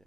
yeah.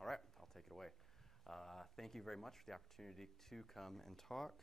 All right, I'll take it away. Uh, thank you very much for the opportunity to come and talk.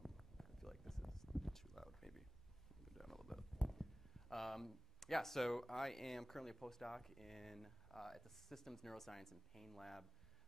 Um, I feel like this is too loud, maybe. Move down a little bit. Um, yeah, so I am currently a postdoc in, uh, at the Systems Neuroscience and Pain Lab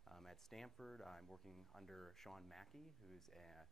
um, at Stanford. I'm working under Sean Mackey, who's an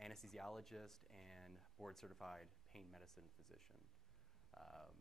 anesthesiologist and board certified pain medicine physician. Um,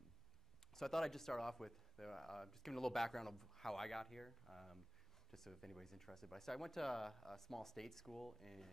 so I thought I'd just start off with the, uh, just giving a little background of how I got here, um, just so if anybody's interested. But so I went to a, a small state school in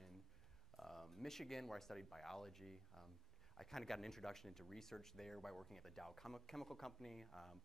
um, Michigan where I studied biology. Um, I kind of got an introduction into research there by working at the Dow Chem Chemical Company, um,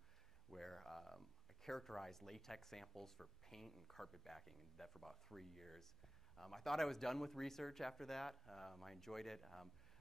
where um, I characterized latex samples for paint and carpet backing, and did that for about three years. Um, I thought I was done with research after that. I enjoyed it.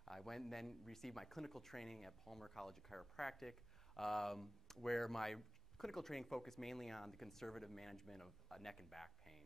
I went and then received my clinical training at Palmer College of Chiropractic, um, where my clinical training focused mainly on the conservative management of uh, neck and back pain.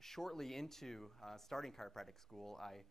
shortly into uh, starting chiropractic school, I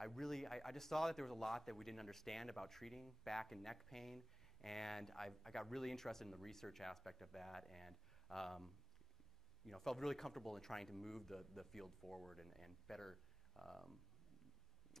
I really, I, I, just saw that there was a lot that we didn't understand about treating back and neck pain, and I, I got really interested in the research aspect of that, and um, you know, felt really comfortable in trying to move the, the field forward and, and better, um,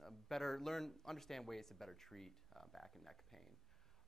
uh, better learn, understand ways to better treat uh, back and neck pain.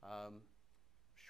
Um,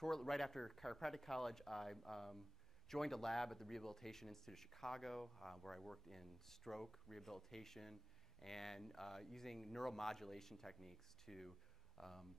shortly, right after chiropractic college, I um, joined a lab at the Rehabilitation Institute of Chicago, uh, where I worked in stroke rehabilitation and uh, using neuromodulation techniques to, um,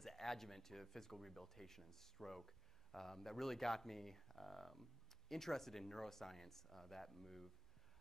as an adjuvant to physical rehabilitation and stroke. Um, that really got me um, interested in neuroscience, uh, that move.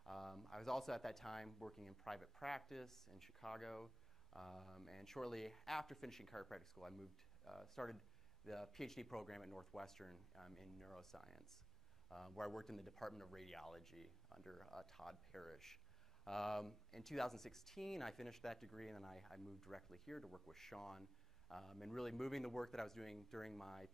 Um, I was also at that time working in private practice in Chicago, um, and shortly after finishing chiropractic school, I moved, uh, started the PhD program at Northwestern um, in neuroscience, uh, where I worked in the Department of Radiology under uh, Todd Parrish. Um, in 2016, I finished that degree, and then I, I moved directly here to work with Sean, um, and really moving the work that I was doing during my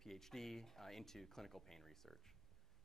PhD uh, into clinical pain research.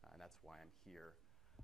Uh, and that's why I'm here.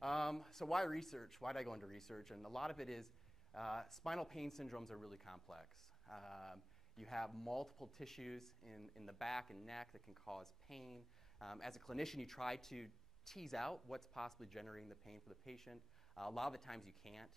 Um, so why research? Why did I go into research? And a lot of it is uh, spinal pain syndromes are really complex. Um, you have multiple tissues in, in the back and neck that can cause pain. Um, as a clinician, you try to tease out what's possibly generating the pain for the patient. Uh, a lot of the times you can't.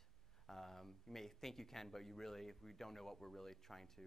Um, you may think you can, but you really, we don't know what we're really trying to,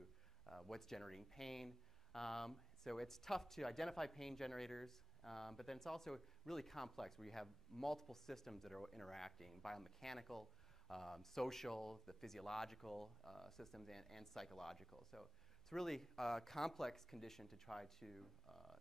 uh, what's generating pain. Um, so it's tough to identify pain generators, um, but then it's also really complex where you have multiple systems that are interacting, biomechanical, um, social, the physiological uh, systems, and, and, psychological. So it's really a complex condition to try to, uh,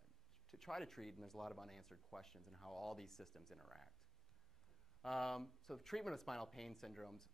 to try to treat, and there's a lot of unanswered questions in how all these systems interact. Um, so treatment of spinal pain syndromes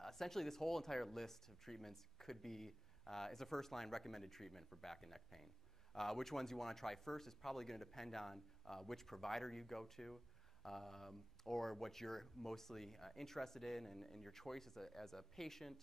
uh, essentially, this whole entire list of treatments could be, uh, is a first line recommended treatment for back and neck pain. Uh, which ones you want to try first is probably going to depend on uh, which provider you go to um, or what you're mostly uh, interested in and, and, your choice as a, as a patient.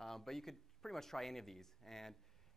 Um, but you could pretty much try any of these. And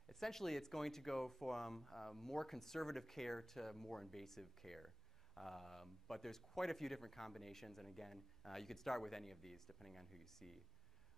essentially, it's going to go from uh, more conservative care to more invasive care. Um, but there's quite a few different combinations, and again, you could start with any of these depending on who you see.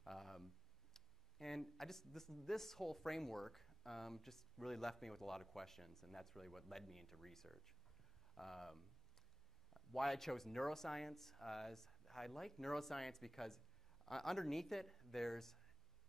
Um, and I just, this, this whole framework um, just really left me with a lot of questions, and that's really what led me into research. Um, why I chose neuroscience uh, is I like neuroscience because uh, underneath it, there's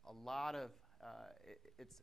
a lot of, uh, it, it's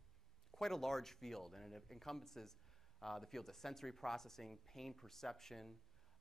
quite a large field, and it encompasses uh, the fields of sensory processing, pain perception,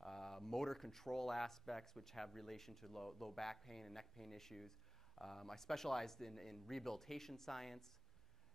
uh, motor control aspects, which have relation to low, low back pain and neck pain issues, um, I specialized in, in rehabilitation science.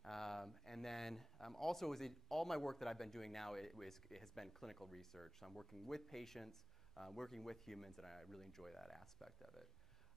Um, and then um, also, it, all my work that I've been doing now it has been clinical research. So I'm working with patients, uh, working with humans, and I really enjoy that aspect of it.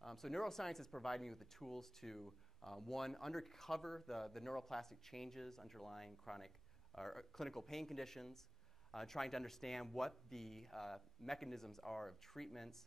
Um, so neuroscience is providing me with the tools to, uh, one, uncover the, the neuroplastic changes underlying chronic or clinical pain conditions, uh, trying to understand what the uh, mechanisms are of treatments,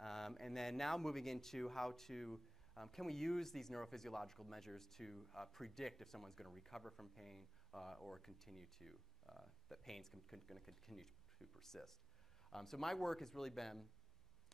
um, and then now moving into how to um, can we use these neurophysiological measures to uh, predict if someone's going to recover from pain uh, or continue to, uh, that pain's con- con- going to continue to persist? Um, so my work has really been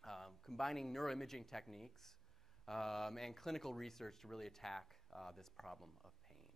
um, combining neuroimaging techniques um, and clinical research to really attack uh, this problem of pain.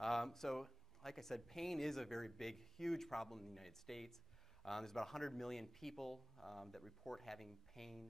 Um, so, like I said, pain is a very big, huge problem in the United States. Um, there's about 100 million people um, that report having pain.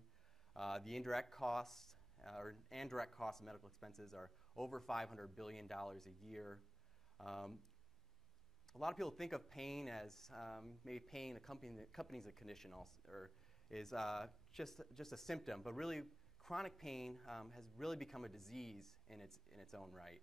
Uh, the indirect costs uh, and direct costs of medical expenses are over $500 billion a year. Um, a lot of people think of pain as um, maybe pain accompanies a condition also, or is uh, just, just a symptom, but really chronic pain um, has really become a disease in its, in its own right.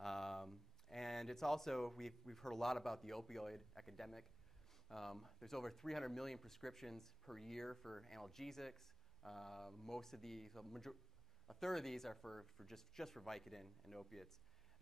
Um, and it's also, we've, we've heard a lot about the opioid epidemic. Um, there's over 300 million prescriptions per year for analgesics. Uh, most of these, a, major, a, third of these are for, for just, just for Vicodin and opiates.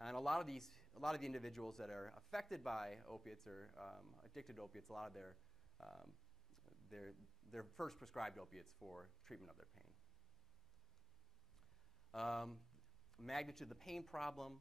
And a lot of these, a lot of the individuals that are affected by opiates or um, addicted to opiates, a lot of their, um, their, their first prescribed opiates for treatment of their pain. Um, magnitude of the pain problem.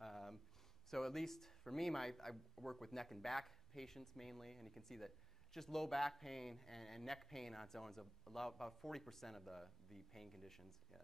Um, so at least for me, my, I work with neck and back patients mainly, and you can see that just low back pain and, and neck pain on its own is about 40% of the, the pain conditions uh,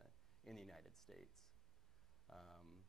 in the United States. Um,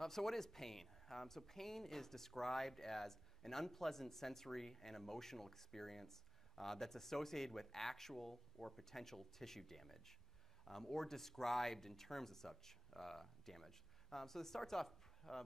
uh, so what is pain? Um, so pain is described as an unpleasant sensory and emotional experience uh, that's associated with actual or potential tissue damage um, or described in terms of such uh, damage. Um, so this starts off uh,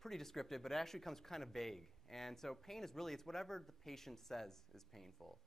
pretty descriptive, but it actually comes kind of vague. And so pain is really, it's whatever the patient says is painful.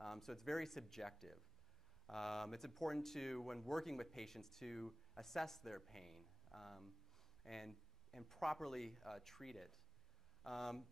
Um, so it's very subjective. Um, it's important to, when working with patients, to assess their pain um, and, and properly uh, treat it. Um,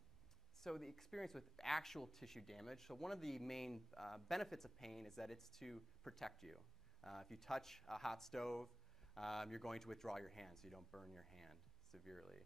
so the experience with actual tissue damage, so one of the main uh, benefits of pain is that it's to protect you. Uh, if you touch a hot stove, um, you're going to withdraw your hand so you don't burn your hand severely.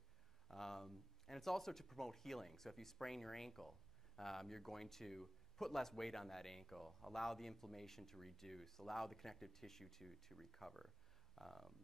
Um, and it's also to promote healing. So if you sprain your ankle, um, you're going to put less weight on that ankle, allow the inflammation to reduce, allow the connective tissue to, to recover. Um,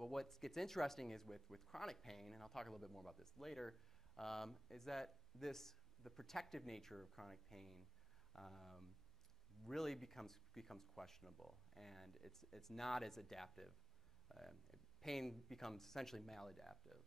but what gets interesting is with, with chronic pain, and I'll talk a little bit more about this later, um, is that this, the protective nature of chronic pain um, really becomes, becomes questionable, and it's, it's not as adaptive. Um, pain becomes essentially maladaptive.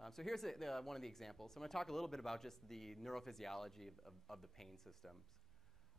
Um, so here's the, the, one of the examples. So I'm going to talk a little bit about just the neurophysiology of, of, of the pain systems.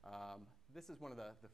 Um, this is one of the, the,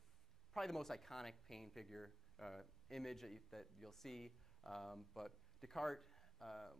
probably the most iconic pain figure uh, image that, you, will see. Um, but Descartes um,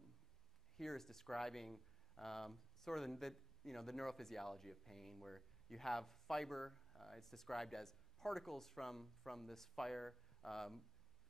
here is describing um, sort of the, the, you know, the neurophysiology of pain, where you have fiber. Uh, it's described as particles from, from this fire um,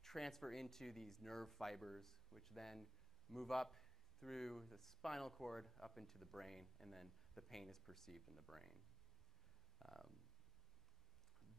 transfer into these nerve fibers, which then move up through the spinal cord up into the brain, and then the pain is perceived in the brain. Um,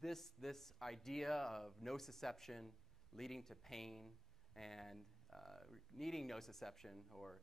this, this idea of nociception leading to pain and uh, needing nociception or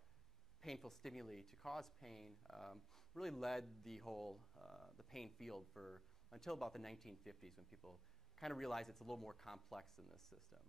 painful stimuli to cause pain um, really led the whole uh, the pain field for until about the 1950s when people kind of realized it's a little more complex than this system.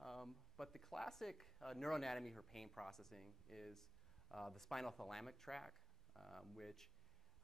Um, but the classic uh, neuroanatomy for pain processing is uh, the spinal thalamic tract, um, which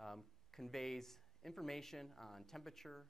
um, conveys information on temperature,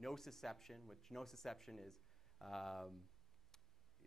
nociception, which nociception is um,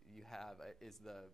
you have uh, is the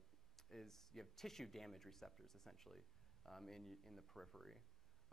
is you have tissue damage receptors essentially um, in, in the periphery.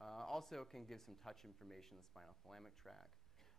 Uh, also can give some touch information in the spinal thalamic tract.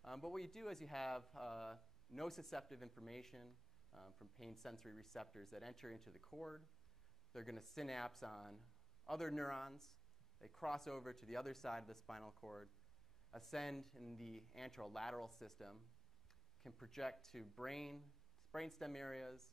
Um, but what you do is you have uh, nociceptive information um, from pain sensory receptors that enter into the cord. They're going to synapse on other neurons. They cross over to the other side of the spinal cord, ascend in the anterolateral system, can project to brain, brainstem areas,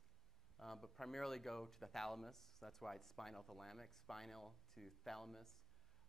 uh, but primarily go to the thalamus. That's why it's spinal thalamic, spinal to thalamus.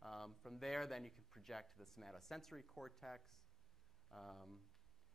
Um, from there, then you can project to the somatosensory cortex. Um,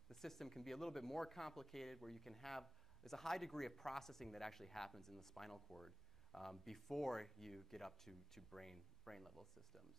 the system can be a little bit more complicated where you can have, there's a high degree of processing that actually happens in the spinal cord um, before you get up to, to brain, brain level systems.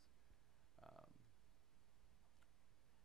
Um,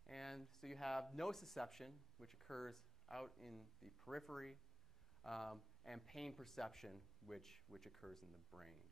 and so you have nociception, which occurs out in the periphery um, and pain perception, which, which occurs in the brain.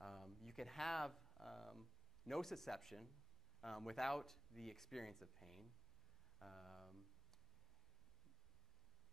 Um, you can have um, nociception um, without the experience of pain. Um,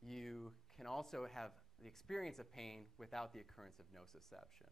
you can also have the experience of pain without the occurrence of nociception.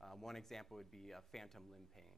Um, one example would be a phantom limb pain,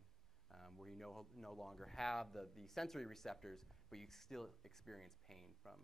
um, where you no, no longer have the, the sensory receptors, but you still experience pain from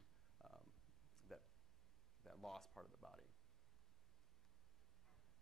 um, that, that lost part of the body.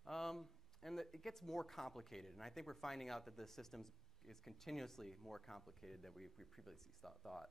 Um, and the, it gets more complicated, and I think we're finding out that the system is continuously more complicated than we, we previously thought.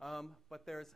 Um, but there's,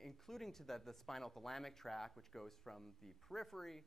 including to the, the spinal thalamic tract, which goes from the periphery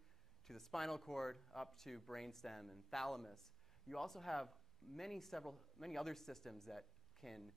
to the spinal cord up to brainstem and thalamus, you also have many several many other systems that can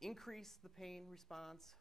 increase the pain response,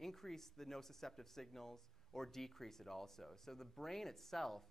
increase the nociceptive signals, or decrease it also. So the brain itself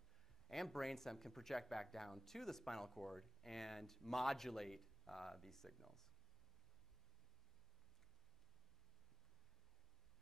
and brainstem can project back down to the spinal cord and modulate uh, these signals.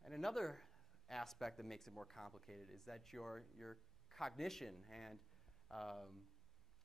And another aspect that makes it more complicated is that your, your cognition and um,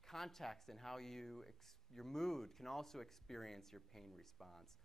context and how you your mood can also experience your pain response.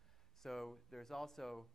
So there's also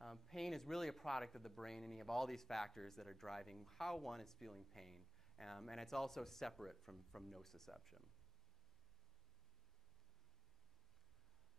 um, pain is really a product of the brain, and you have all these factors that are driving how one is feeling pain, um, and it's also separate from, from nociception.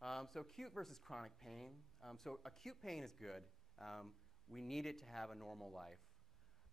Um, so acute versus chronic pain. Um, so acute pain is good. Um, we need it to have a normal life.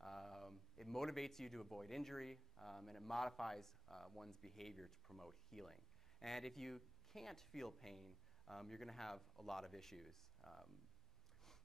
Um, it motivates you to avoid injury, um, and it modifies uh, one's behavior to promote healing. And if you can't feel pain, um, you're going to have a lot of issues. Um,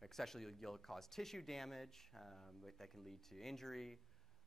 especially, you'll, you'll, cause tissue damage um, that can lead to injury.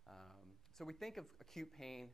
Um, so we think of acute pain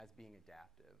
as being adaptive.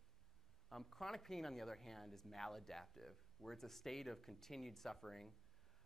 chronic pain, on the other hand, is maladaptive, where it's a state of continued suffering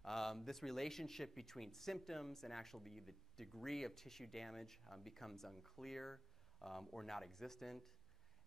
um, this relationship between symptoms and actually the degree of tissue damage um, becomes unclear um, or not existent.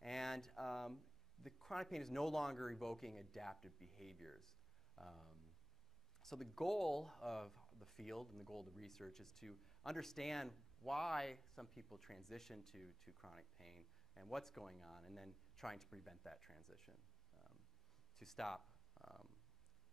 And um, the chronic pain is no longer evoking adaptive behaviors. Um, so the goal of the field and the goal of the research is to understand why some people transition to, to chronic pain and what's going on, and then trying to prevent that transition um, to stop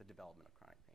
the development of chronic pain.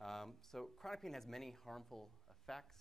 Um, so chronic pain has many harmful effects,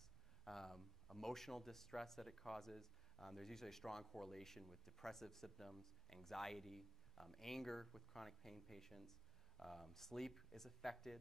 um, emotional distress that it causes. Um, there's usually a strong correlation with depressive symptoms, anxiety, um, anger with chronic pain patients. Um, sleep is affected.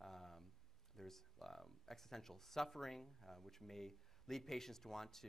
Um, there's existential suffering, uh, which may lead patients to want to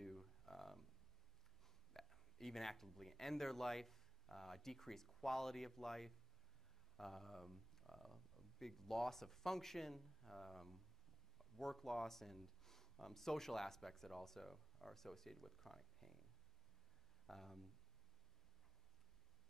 even actively end their life, uh, decrease quality of life. Um, big loss of function, um, work loss, and um, social aspects that also are associated with chronic pain. Um,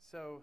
so,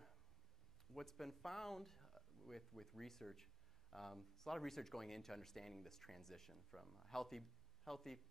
what's been found uh, with, with research, um, there's a lot of research going into understanding this transition from a healthy, healthy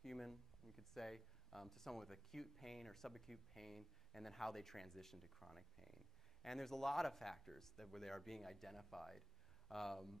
human, we could say, um, to someone with acute pain or subacute pain, and then how they transition to chronic pain. And there's a lot of factors that where they are being identified um,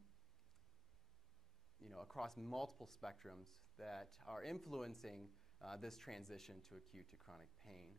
you know, across multiple spectrums that are influencing uh, this transition to acute to chronic pain.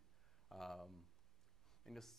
Um, and, just,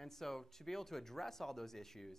and so to be able to address all those issues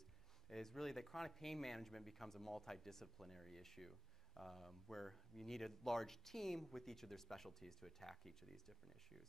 is really that chronic pain management becomes a multidisciplinary issue um, where you need a large team with each of their specialties to attack each of these different issues.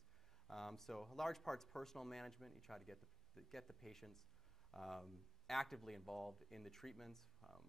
Um, so a large part's personal management. You try to get the get the patients um, actively involved in the treatments, um,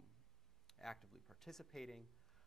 actively participating.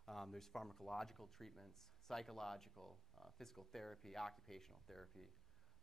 Um, there's pharmacological treatments, psychological, uh, physical therapy, occupational therapy,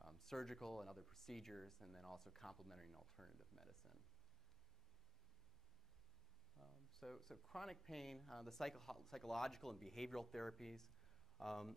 um, surgical and other procedures, and then also complementary and alternative medicine. Um, so, so chronic pain, uh, the psycho psychological and behavioral therapies, um,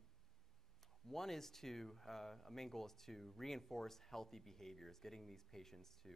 one is to, uh, a main goal is to reinforce healthy behaviors, getting these patients to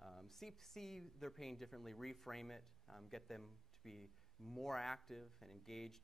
um, see, see their pain differently, reframe it, um, get them to be more active and engaged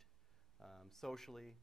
um, socially,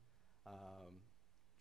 um,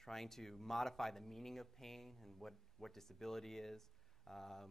trying to modify the meaning of pain and what, what disability is, um,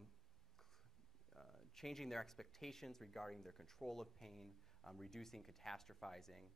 uh, changing their expectations regarding their control of pain, um, reducing catastrophizing.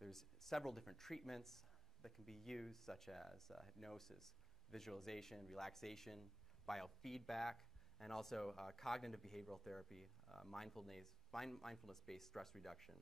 there's several different treatments that can be used, such as uh, hypnosis, visualization, relaxation, biofeedback, and also uh, cognitive behavioral therapy, uh, mindfulness, mindfulness-based stress reduction,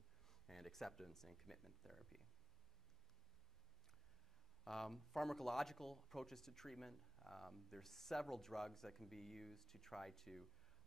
and acceptance and commitment therapy. Um, pharmacological approaches to treatment. Um, there's several drugs that can be used to try to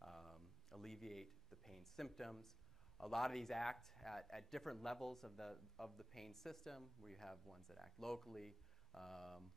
um, alleviate the pain symptoms. A lot of these act at, at, different levels of the, of the pain system. We have ones that act locally, um,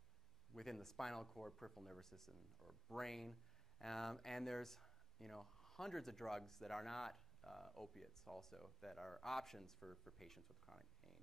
within the spinal cord, peripheral nervous system, or brain. Um, and there's you know, hundreds of drugs that are not uh, opiates also that are options for, for patients with chronic pain.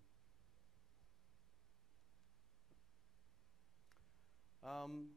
Um,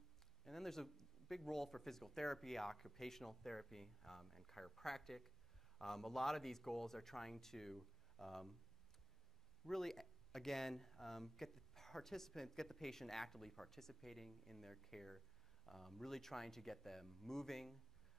and then there's a big role for physical therapy, occupational therapy, um, and chiropractic. Um, a lot of these goals are trying to um, really, again, um, get the participant, get the patient actively participating in their care, um, really trying to get them moving,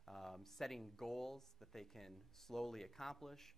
um, setting goals that they can slowly accomplish,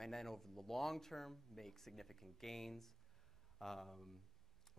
and then over the long term, make significant gains. Um,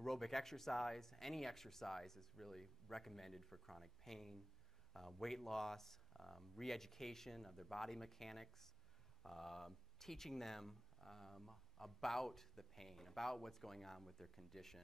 aerobic exercise, any exercise is really recommended for chronic pain, uh, weight loss, um, re education of their body mechanics, um, teaching them um, about the pain, about what's going on with their condition,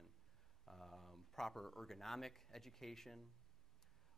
um, proper ergonomic education,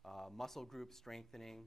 uh, muscle group strengthening,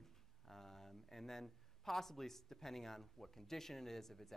um, and then possibly, depending on what condition it is, if it's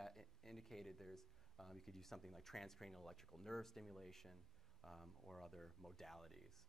indicated, there's um, you could use something like transcranial electrical nerve stimulation or other modalities.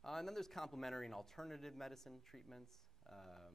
Uh, and then there's complementary and alternative medicine treatments. Um,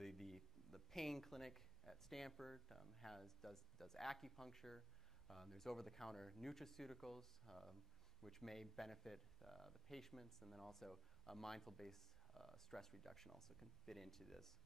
the, the, the pain clinic at Stanford um, has, does, does acupuncture. Um, there's over-the-counter nutraceuticals, um, which may benefit uh, the patients, and then also mindful-based uh, stress reduction also can fit into this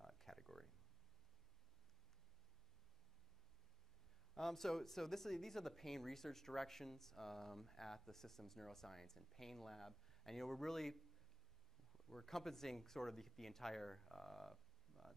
uh, category. Um, so so this is, these are the pain research directions um, at the Systems Neuroscience and Pain Lab. And you know, we're really, we're encompassing sort of the, the entire, uh,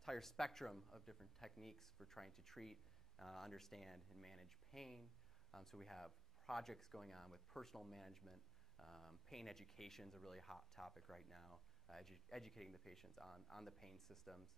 entire spectrum of different techniques for trying to treat, uh, understand, and manage pain. Um, so we have projects going on with personal management. Um, pain education is a really hot topic right now, uh, edu educating the patients on, on the pain systems.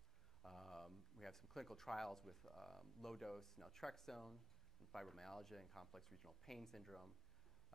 Um, we have some clinical trials with um, low dose naltrexone and fibromyalgia and complex regional pain syndrome.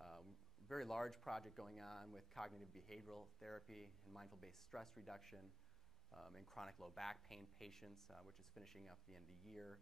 Um, very large project going on with cognitive behavioral therapy and mindful-based stress reduction um, in chronic low back pain patients, uh, which is finishing up the end of the year.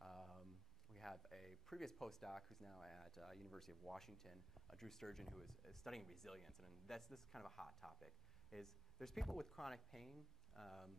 Um, we have a previous postdoc who's now at uh, University of Washington, uh, Drew Sturgeon, who is, is, studying resilience, and that's this is kind of a hot topic. Is there's people with chronic pain um,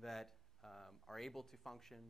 that um, are able to function,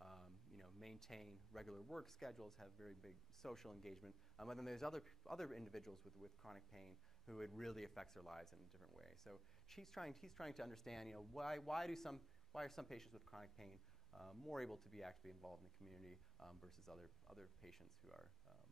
um, you know, maintain regular work schedules, have very big social engagement. Um, and then there's other other individuals with, with chronic pain who it really affects their lives in a different way. So she's trying he's trying to understand, you know, why why do some why are some patients with chronic pain um, more able to be actively involved in the community um, versus other other patients who are um,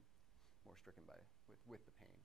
more stricken by with with the pain.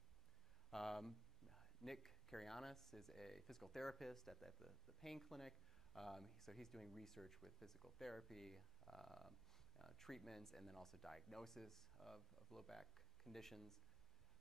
Nick Karayannis is a physical therapist at the, at the, the pain clinic. Um, so he's doing research with physical therapy, uh, uh, treatments, and then also diagnosis of, of low back conditions.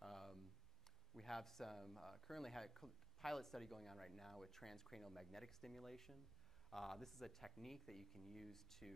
Um, we have some, uh, currently have a pilot study going on right now with transcranial magnetic stimulation. Uh, this is a technique that you can use to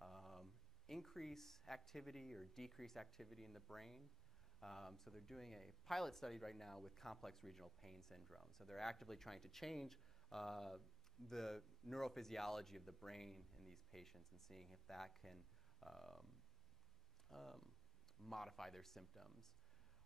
um, increase activity or decrease activity in the brain. Um, so they're doing a pilot study right now with complex regional pain syndrome. So they're actively trying to change uh, the neurophysiology of the brain in these patients and seeing if that can um, um, modify their symptoms.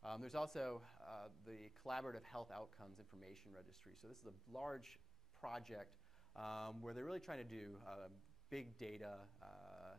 Um, there's also uh, the Collaborative Health Outcomes Information Registry. So this is a large project um, where they're really trying to do uh, big data, uh,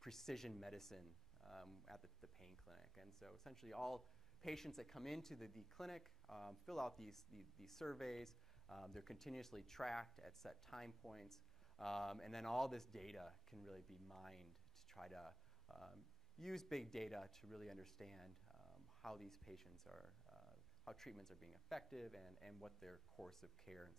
precision medicine um, at the, the, pain clinic. And so essentially all patients that come into the, the clinic um, fill out these, these, these surveys, um, they're continuously tracked at set time points. Um, and then all this data can really be mined to try to um, use big data to really understand um, how these patients are, uh, how treatments are being effective and, and what their course of care and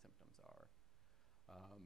symptoms are. Um,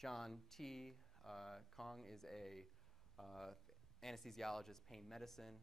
John T. Uh, Kong is a uh, anesthesiologist, pain medicine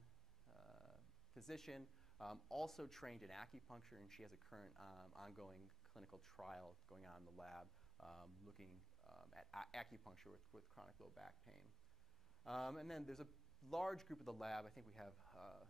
uh, physician um, also trained in acupuncture, and she has a current ongoing clinical trial going on in the lab um, looking um, at acupuncture with, with chronic low back pain. Um, and then there's a large group of the lab. I think we have uh,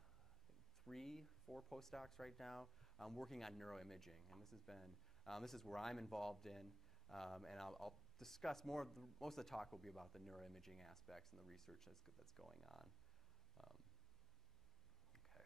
three, four postdocs right now um, working on neuroimaging, and this has been um, this is where I'm involved in, and I'll, I'll discuss more. Of the, most of the talk will be about the neuroimaging aspects and the research that's, that's going on. Um, okay.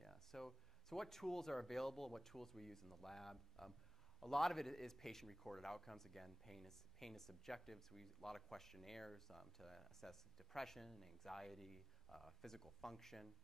Yeah. So, so what tools are available? What tools we use in the lab? Um, a lot of it is patient-recorded outcomes. Again, pain is pain is subjective, so we use a lot of questionnaires um, to assess depression, anxiety, uh, physical function.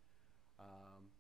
Um,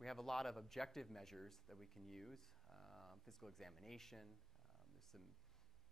we have a lot of objective measures that we can use, um, physical examination. Um, there's some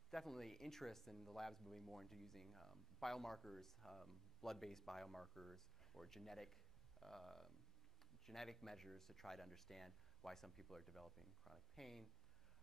definitely interest in the labs moving more into using um, biomarkers, um, blood-based biomarkers, or genetic genetic measures to try to understand why some people are developing chronic pain.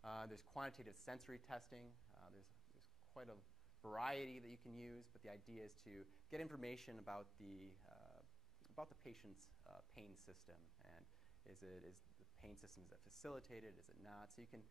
Uh, there's quantitative sensory testing. Uh, there's, there's quite a variety that you can use, but the idea is to get information about the uh, about the patient's uh, pain system and is it is the pain system is it facilitated? Is it not? So you can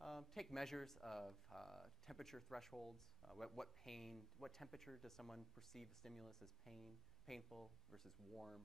um, take measures of uh, temperature thresholds. Uh, what, what pain? What temperature does someone perceive a stimulus as pain, painful versus warm?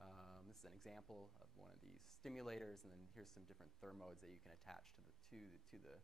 Um, this is an example of one of these stimulators, and then here's some different thermodes that you can attach to the to the to the,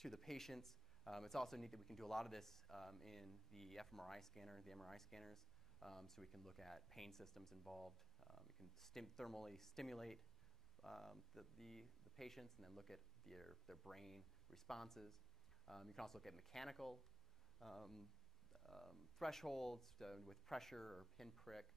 to the patients. Um, it's also neat that we can do a lot of this um, in the fMRI scanner, the MRI scanners, um, so we can look at pain systems involved, we can stim thermally stimulate um, the, the, the, patients and then look at their, their brain responses. Um, you can also look at mechanical um, um thresholds uh, with pressure or pinprick.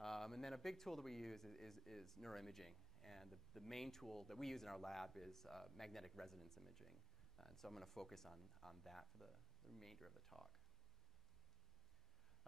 Um, and then a big tool that we use is, is, is neuroimaging. And the, the, main tool that we use in our lab is uh, magnetic resonance imaging. And so I'm going to focus on, on that for the, the remainder of the talk.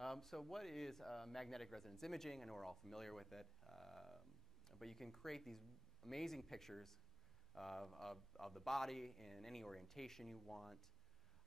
Um, so what is uh, magnetic resonance imaging? I know we're all familiar with it, um, but you can create these amazing pictures of, of, of, the body in any orientation you want.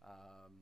Um,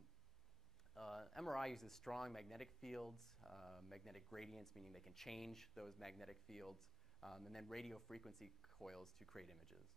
uh, MRI uses strong magnetic fields, uh, magnetic gradients, meaning they can change those magnetic fields, um, and then radio frequency coils to create images.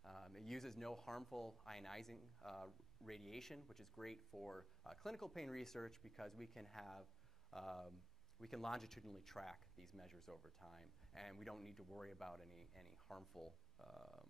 Um, it uses no harmful ionizing uh, radiation, which is great for uh, clinical pain research because we can have um, we can longitudinally track these measures over time, and we don't need to worry about any, any harmful um,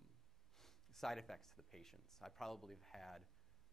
side effects to the patients. I probably have had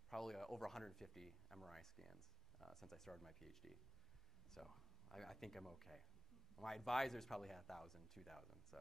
probably uh, over 150 MRI scans uh, since I started my PhD. So I, I, think I'm okay. My advisors probably had 1,000, 2,000, so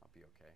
I'll be okay.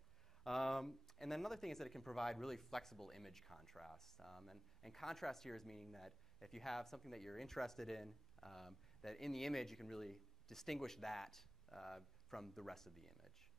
Um, and then another thing is that it can provide really flexible image contrast. Um, and, and contrast here is meaning that if you have something that you're interested in, um, that in the image you can really distinguish that uh, from the rest of the image.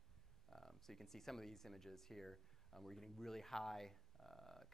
Um, so you can see some of these images here. Um, we're getting really high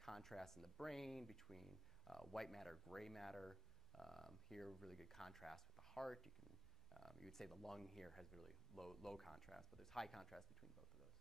contrast in the brain between uh, white matter, gray matter. Um, here, really good contrast with the heart. You can, um, you would say the lung here has really low, low contrast, but there's high contrast between both of those.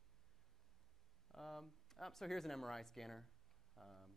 Um, uh, so here's an MRI scanner. Um,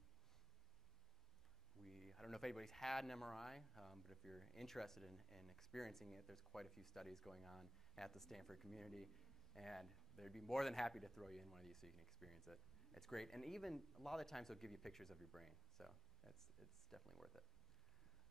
we, I don't know if anybody's had an MRI, um, but if you're interested in, in experiencing it, there's quite a few studies going on at the Stanford community, and they'd be more than happy to throw you in one of these so you can experience it. It's great, and even a lot of the times they'll give you pictures of your brain, so it's, it's definitely worth it.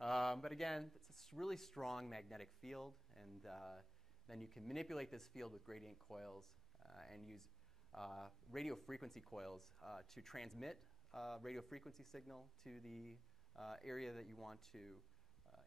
Um, but again, it's a really strong magnetic field, and uh, then you can manipulate this field with gradient coils uh, and use uh, radio frequency coils uh, to transmit uh, radio frequency signal to the uh, area that you want to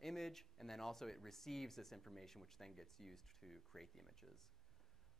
image, and then also it receives this information, which then gets used to create the images.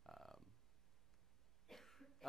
Um,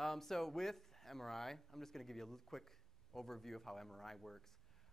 um, so with MRI, I'm just going to give you a quick overview of how MRI works.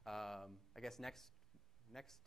Um, I guess next, next,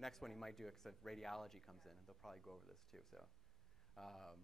next one you might do it because radiology comes in, and they'll probably go over this too. So, um,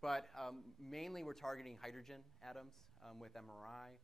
but um, mainly we're targeting hydrogen atoms um, with MRI.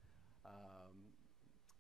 Um,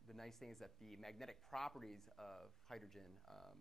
the nice thing is that the magnetic properties of hydrogen, um,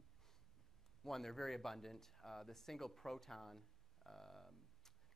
one, they're very abundant. Uh, the single proton um,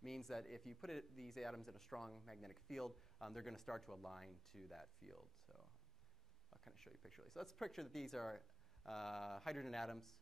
means that if you put it, these atoms in a strong magnetic field, um, they're going to start to align to that field. So I'll kind of show you a picture. So let's picture that these are uh, hydrogen atoms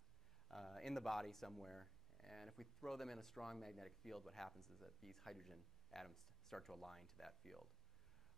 uh, in the body somewhere, And if we throw them in a strong magnetic field, what happens is that these hydrogen atoms start to align to that field.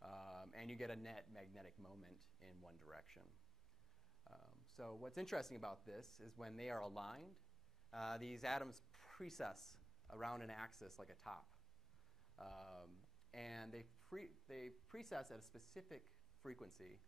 Um, and you get a net magnetic moment in one direction. Um, so what's interesting about this is when they are aligned, uh, these atoms precess around an axis like a top. Um, and they, pre- they precess at a specific frequency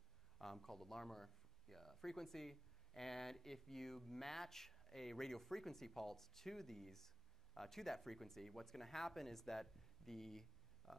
um, called the Larmor uh, frequency. And if you match a radio frequency pulse to these, uh, to that frequency, what's going to happen is that the, uh,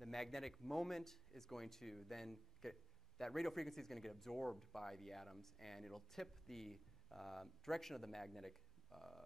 the magnetic moment is going to then get, that radio frequency is going to get absorbed by the atoms, and it'll tip the uh, direction of the magnetic uh,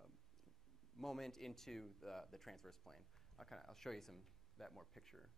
moment into the, the transverse plane. I'll, kind of, I'll show you some that more picture,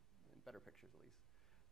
better pictures at least.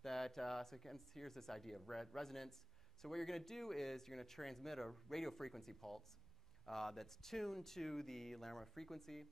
That, uh, so again, here's this idea of re- resonance. So what you're going to do is you're going to transmit a radio frequency pulse uh, that's tuned to the Larmor frequency.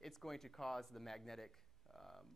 It's going to cause the magnetic um,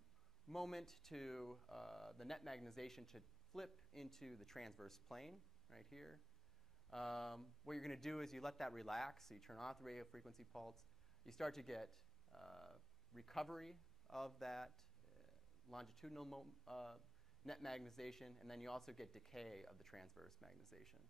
moment to uh, the net magnetization to flip into the transverse plane right here. Um, what you're going to do is you let that relax. So you turn off the radio frequency pulse. You start to get uh, recovery of that uh, longitudinal uh, net magnetization, and then you also get decay of the transverse magnetization.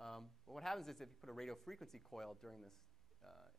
Um, but what happens is if you put a radio frequency coil during this, uh,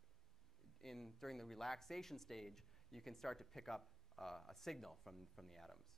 in, during the relaxation stage, you can start to pick up uh, a signal from, from the atoms.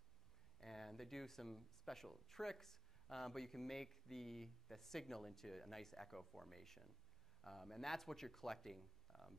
And they do some special tricks, um, but you can make the, the signal into a nice echo formation. Um, and that's what you're collecting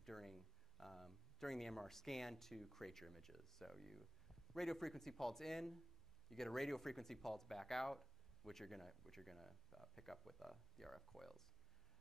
during, um, during the MR scan to create your images. So you radio frequency pulse in, you get a radio frequency pulse back out, which you're gonna, which you're gonna uh, pick up with uh, the RF coils.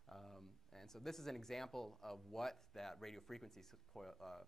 Um, and so this is an example of what that radio frequency, uh,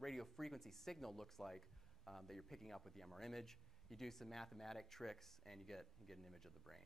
radio frequency signal looks like um, that you're picking up with the MR image. You do some mathematic tricks, and you get, you get an image of the brain.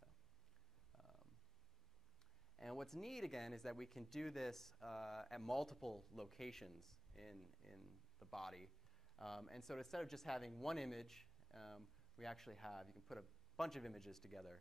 So, um, and what's neat, again, is that we can do this uh, at multiple locations in, in the body. Um, and so instead of just having one image, um, we actually have, you can put a bunch of images together.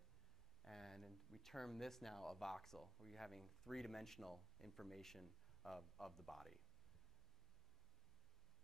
And, and we term this now a voxel. We're having three-dimensional information of, of the body.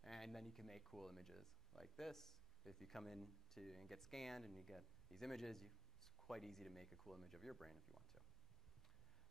And then you can make cool images like this. If you come in to and get scanned and you get these images, you, it's quite easy to make a cool image of your brain if you want.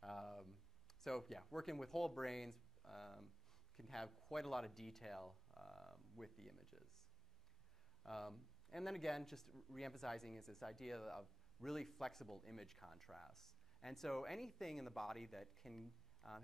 Um, so yeah, working with whole brains um, can have quite a lot of detail um, with the images. Um, and then again, just re-emphasizing is this idea of really flexible image contrasts. And so anything in the body that can um,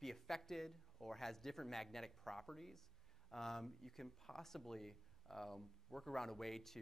be affected or has different magnetic properties, um, you can possibly um, work around a way to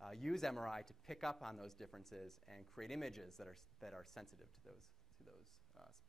uh, use MRI to pick up on those differences and create images that are, that are sensitive to those,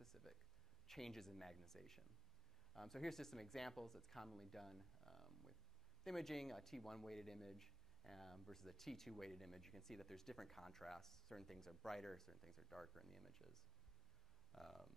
specific changes in magnetization. Um, so here's just some examples that's commonly done um, with imaging, a T1 weighted image um, versus a T2 weighted image. You can see that there's different contrasts. Certain things are brighter, certain things are darker in the images. Um,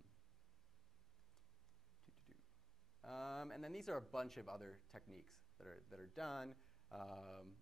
um, and then these are a bunch of other techniques that are, that are done. Um,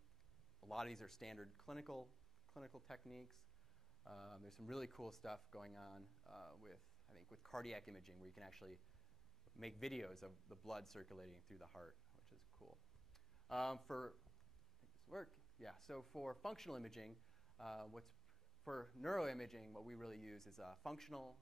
a lot of these are standard clinical, clinical techniques. There's some really cool stuff going on uh, with, I think, with cardiac imaging where you can actually make videos of the blood circulating through the heart, which is cool. Um, for work, yeah. So for functional imaging, uh, what's for neuroimaging, what we really use is uh, functional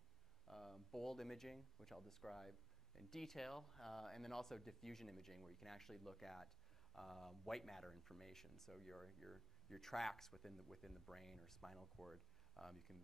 um, bold imaging, which I'll describe in detail, uh, and then also diffusion imaging, where you can actually look at um, white matter information. So your, your, your tracks within the, within the brain or spinal cord, um, you can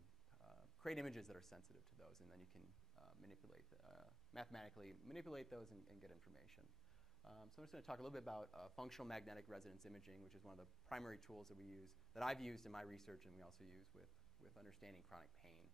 create images that are sensitive to those, and then you can uh, manipulate, uh, mathematically manipulate those and, and get information. Um, so I'm just going to talk a little bit about uh, functional magnetic resonance imaging, which is one of the primary tools that we use, that I've used in my research, and we also use with, with understanding chronic pain.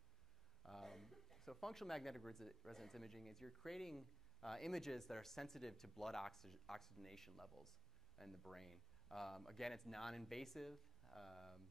Um, so functional magnetic res resonance imaging is you're creating uh, images that are sensitive to blood oxy oxygenation levels in the brain. Um, again, it's non-invasive. Um,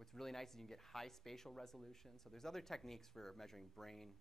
what's really nice is you can get high spatial resolution. So there's other techniques for measuring brain,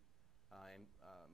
uh, um,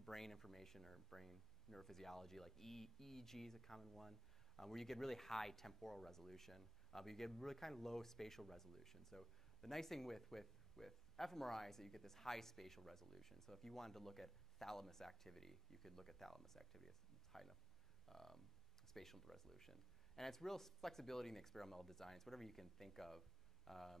brain information or brain neurophysiology, like EEG is a common one, uh, where you get really high temporal resolution, uh, but you get really kind of low spatial resolution. So the nice thing with, with with fMRI is that you get this high spatial resolution. So if you wanted to look at thalamus activity, you could look at thalamus activity. It's, it's high enough um, spatial resolution. And it's real flexibility in the experimental design. It's whatever you can think of, um,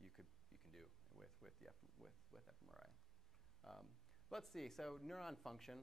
you, could, you can do with, with, the with, with fMRI. Um, let's see, so neuron function.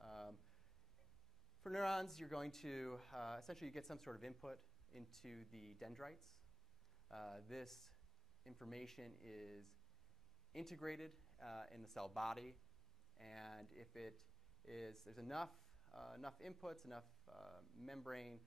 Um, for neurons, you're going to uh, essentially you get some sort of input into the dendrites. Uh, this information is integrated uh, in the cell body, and if it is, there's enough, uh, enough inputs, enough uh, membrane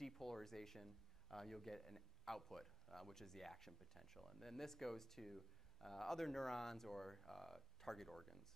depolarization, uh, you'll get an output, which is the action potential. And then this goes to other neurons or target organs.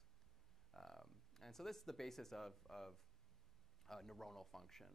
Um, and so this is the basis of, of uh, neuronal function.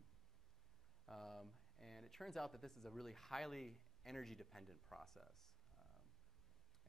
Um, and it turns out that this is a really highly energy dependent process. Um,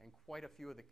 and quite a few of the,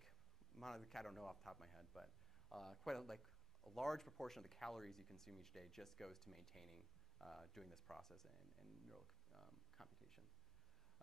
amount of the, I don't know off the top of my head, but uh, quite a, like a large proportion of the calories you consume each day just goes to maintaining, uh, doing this process and, and neural.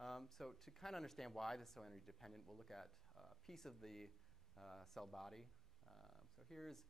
Um, so to kind of understand why this is so energy dependent, we'll look at a piece of the uh, cell body. Um, so here's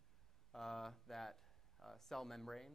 uh, that uh, cell membrane.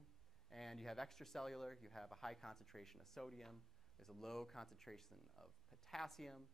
And you have extracellular, you have a high concentration of sodium, there's a low concentration of potassium,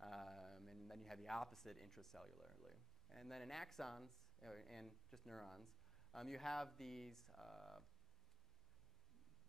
um, and then you have the opposite intracellularly. And then in axons, uh, and just neurons, um, you have these uh,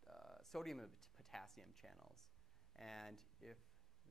uh, sodium and potassium channels. And if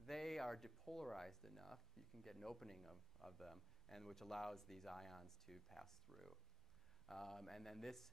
they are depolarized enough, you can get an opening of, of them, and which allows these ions to pass through. Um, and then this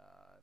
uh,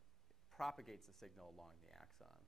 propagates the signal along the axon.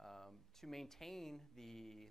Um, to maintain the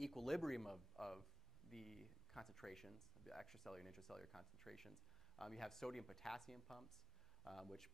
equilibrium of, of the concentrations, the extracellular and intracellular concentrations, um, you have sodium-potassium pumps, um, which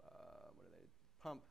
uh, what are they? Pump,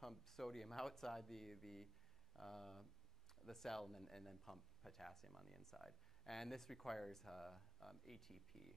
pump sodium outside the the uh, the cell, and then and then pump potassium on the inside. And this requires uh, um, ATP.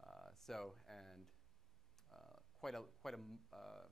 Uh, so and uh, quite a quite a uh,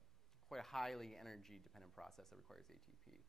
quite a highly energy dependent process that requires ATP.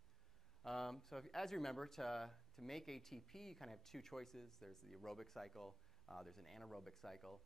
Um, so if, as you remember, to, to make ATP, you kind of have two choices. There's the aerobic cycle, uh, there's an anaerobic cycle.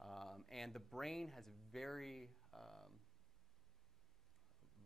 Um, and the brain has very, um,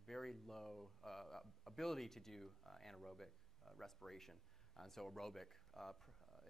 very low uh, ability to do uh, anaerobic respiration. And so aerobic uh,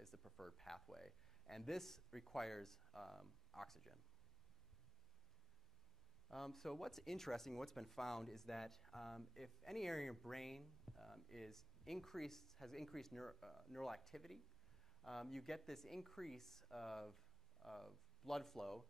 is the preferred pathway. And this requires um, oxygen. Um, so what's interesting, what's been found is that um, if any area of your brain um, is increased, has increased uh, neural activity, um, you get this increase of, of blood flow,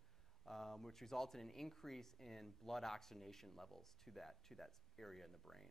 um, which results in an increase in blood oxygenation levels to that, to that area in the brain.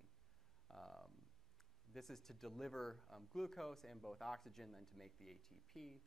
Um, this is to deliver glucose and both oxygen then to make the ATP.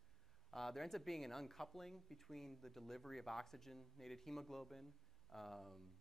Uh, there ends up being an uncoupling between the delivery of oxygenated hemoglobin um,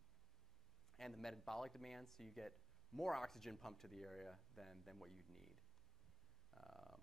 and the metabolic demands, so you get more oxygen pumped to the area than, than what you'd need. Um,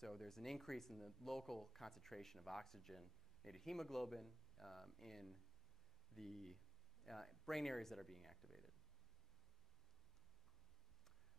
so there's an increase in the local concentration of oxygenated hemoglobin um, in the uh, brain areas that are being activated.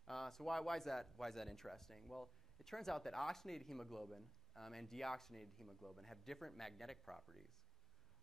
Uh, so why, why, is that, why is that interesting? Well, it turns out that oxygenated hemoglobin um, and deoxygenated hemoglobin have different magnetic properties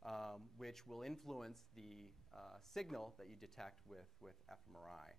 um, which will influence the uh, signal that you detect with, with fMRI.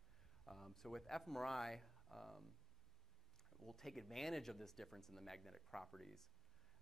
Um, so with fMRI, um, we'll take advantage of this difference in the magnetic properties.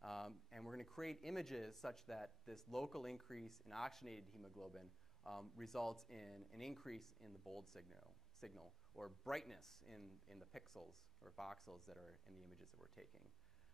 Um, and we're going to create images such that this local increase in oxygenated hemoglobin um, results in an increase in the bold signal, signal or brightness in, in the pixels or voxels that are in the images that we're taking.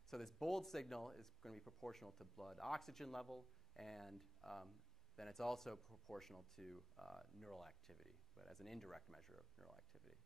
So this bold signal is going to be proportional to blood oxygen level, and um, then it's also proportional to uh, neural activity, but as an indirect measure of neural activity.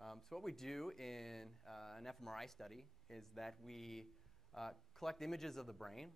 Um, so what we do in uh, an fMRI study is that we uh, collect images of the brain,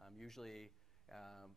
um, usually um,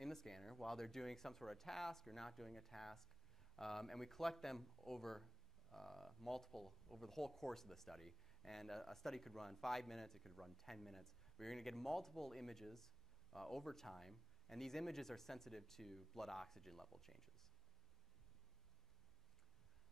in the scanner, while they're doing some sort of task or not doing a task, um, and we collect them over uh, multiple, over the whole course of the study. And a, a, study could run five minutes, it could run 10 minutes. We're going to get multiple images uh, over time, and these images are sensitive to blood oxygen level changes.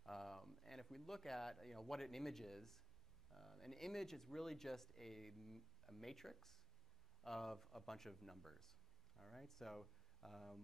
Um, and if we look at you know, what an image is, Uh, an image is really just a, a, matrix of a bunch of numbers. All right, so um,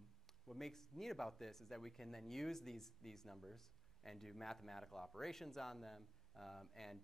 what makes neat about this is that we can then use these, these numbers and do mathematical operations on them um, and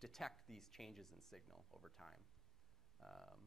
detect these changes in signal over time. Um,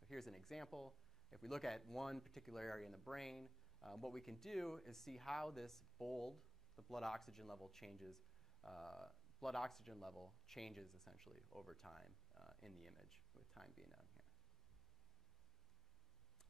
so here's an example. If we look at one particular area in the brain, um, what we can do is see how this bold, the blood oxygen level changes, uh, blood oxygen level changes essentially over time uh, in the image, with time being here.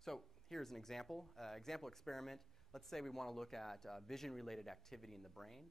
So here's an example, uh, example experiment. Let's say we want to look at uh, vision-related activity in the brain.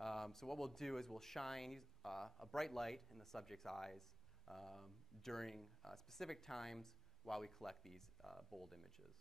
Um, so what we'll do is we'll shine uh, a bright light in the subject's eyes um, during uh, specific times while we collect these uh, bold images.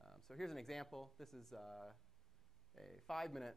Um, so here's an example. This is uh, a five-minute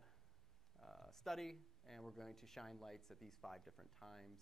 study, and we're going to shine lights at these five different times.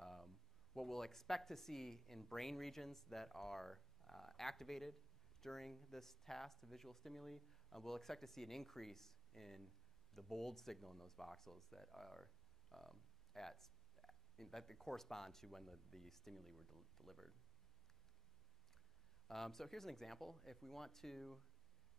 Um, what we'll expect to see in brain regions that are uh, activated during this task, the visual stimuli, uh, we'll expect to see an increase in the bold signal in those voxels that are um, at that correspond to when the, the stimuli were del delivered. Um, so here's an example. If we want to,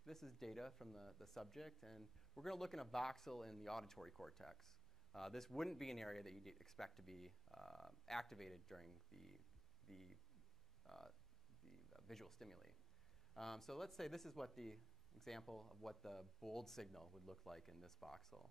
this is data from the, the subject, and we're going to look in a voxel in the auditory cortex. Uh, this wouldn't be an area that you'd expect to be uh, activated during the, the, uh, the visual stimuli. Um, so let's say this is what the example of what the bold signal would look like in this voxel.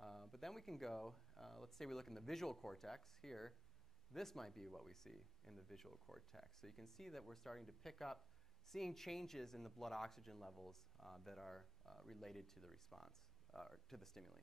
Uh, but then we can go, uh, let's say we look in the visual cortex here. This might be what we see in the visual cortex. So you can see that we're starting to pick up, seeing changes in the blood oxygen levels uh, that are uh, related to the response, uh, or to the stimuli.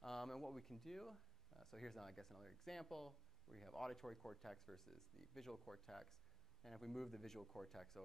Um, and what we can do, uh, so here's now, I guess, another example where you have auditory cortex versus the visual cortex. And if we move the visual cortex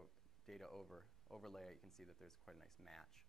data over, overlay you can see that there's quite a nice match.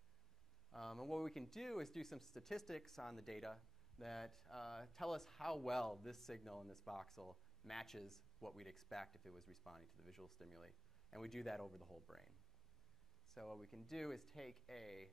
Um, and what we can do is do some statistics on the data that uh, tell us how well this signal in this voxel matches what we'd expect if it was responding to the visual stimuli. And we do that over the whole brain. So what we can do is take a,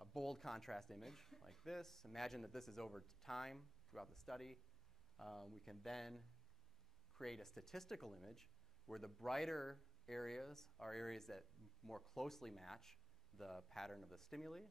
a bold contrast image like this. Imagine that this is over time throughout the study. Um, we can then create a statistical image where the brighter areas are areas that more closely match the pattern of the stimuli.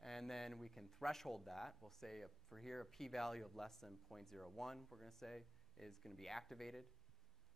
And then we can threshold that. We'll say a, for here a p-value of less than 0.01, we're going to say, is going to be activated.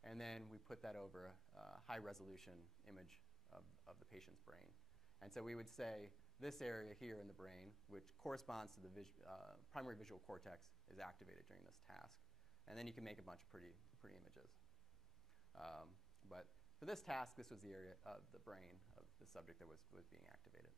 And then we put that over a, a high resolution image of, of the patient's brain. And so we would say this area here in the brain, which corresponds to the uh, primary visual cortex, is activated during this task. And then you can make a bunch of pretty, pretty images. Um, but for this task, this was the area of the brain of the subject that was, was being activated.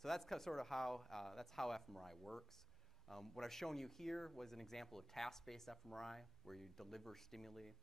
So that's sort of how, uh, that's how fMRI works. Um, what I've shown you here was an example of task-based fMRI, where you deliver stimuli.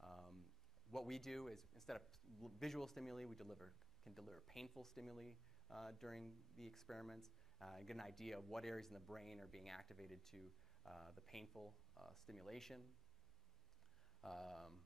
Um, what we do is, instead of visual stimuli, we deliver, can deliver painful stimuli uh, during the experiments, uh, and get an idea of what areas in the brain are being activated to uh, the painful uh, stimulation. Um,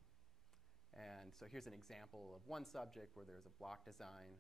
and so here's an example of one subject where there's a block design,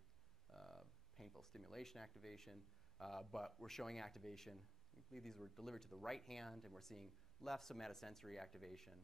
uh, painful stimulation activation, uh, but we're showing activation. We believe these were delivered to the right hand, and we're seeing left somatosensory activation,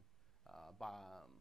uh, um,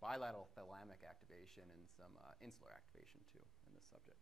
bilateral thalamic activation, and some uh, insular activation too in this subject.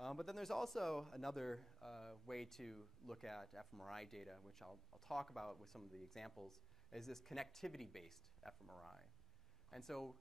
Um, but then there's also another uh, way to look at fMRI data, which I'll, I'll talk about with some of the examples is this connectivity-based fMRI. And so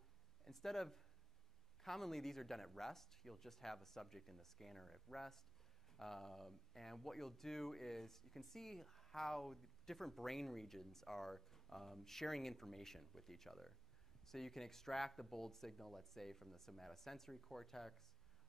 instead of, commonly these are done at rest. You'll just have a subject in the scanner at rest. Um, and what you'll do is you can see how different brain regions are um, sharing information with each other. So you can extract the bold signal, let's say, from the somatosensory cortex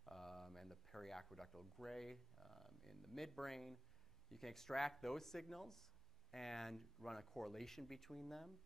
um, and the periaqueductal gray um, in the midbrain. You can extract those signals and run a correlation between them.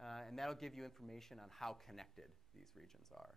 Uh, and that'll give you information on how connected these regions are.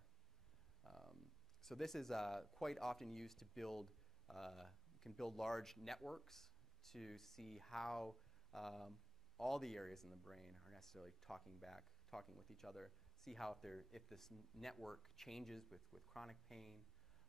Um, so this is uh, quite often used to build, uh, you can build large networks to see how um, all the areas in the brain are necessarily talking back, talking with each other, see how if, if this network changes with, with chronic pain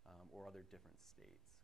um, or other different states.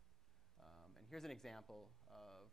Um, and here's an example of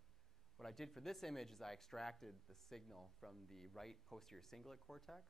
what I did for this image is I extracted the signal from the right posterior cingulate cortex,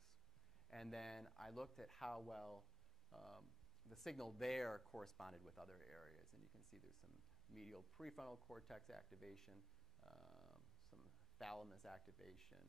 and then I looked at how well um, the signal there corresponded with other areas. And you can see there's some medial prefrontal cortex activation, um, some thalamus activation.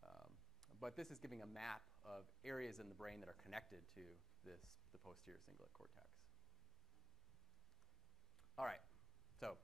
Um, but this is giving a map of areas in the brain that are connected to this, the posterior cingulate cortex. All right, so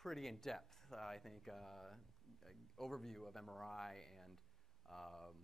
pretty in depth, uh, I think, uh, overview of MRI and um,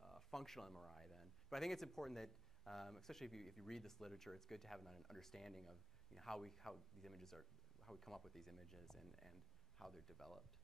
uh, functional MRI then. But I think it's important that, um, especially if you, if you read this literature, it's good to have an understanding of you know, how, we, how these images are, how we come up with these images and, and how they're developed.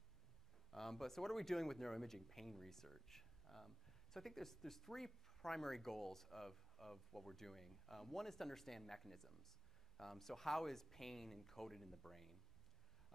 Um, but so what are we doing with neuroimaging pain research? Um, so I think there's, there's three primary goals of, of what we're doing. Um, one is to understand mechanisms. Um, so how is pain encoded in the brain?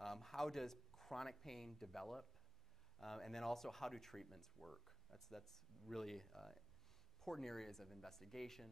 Um, how does chronic pain develop? Uh, and then also how do treatments work? That's, that's really uh, important areas of investigation.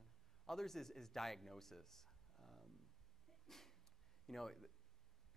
Others is, is diagnosis. Um, you know,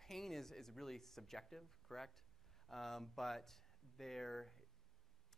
pain is, is really subjective, correct? Um, but there,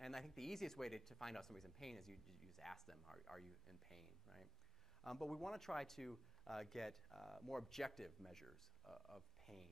and I think the easiest way to, to find out somebody's in pain is you, you just ask them, are, are you in pain, right? Um, but we want to try to uh, get uh, more objective measures uh, of pain.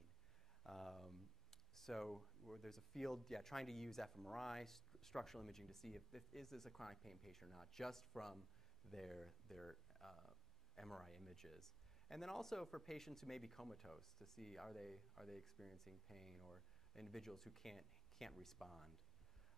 Um, so there's a field, yeah, trying to use fMRI, st structural imaging, to see if, if is this a chronic pain patient or not, just from their, their uh, MRI images. And then also for patients who may be comatose to see are they, are they experiencing pain or individuals who can't, can't respond.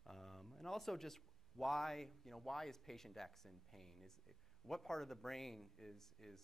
Um, and also just why, you know, why is patient X in pain? Is, what part of the brain is, is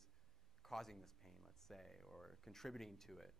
causing this pain, let's say, or contributing to it?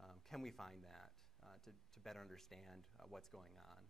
Um, can we find that uh, to, to better understand uh, what's going on?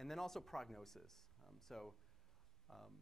And then also prognosis. Um, so, um,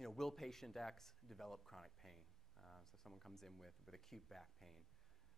you know, will patient X develop chronic pain? Uh, so someone comes in with, with acute back pain.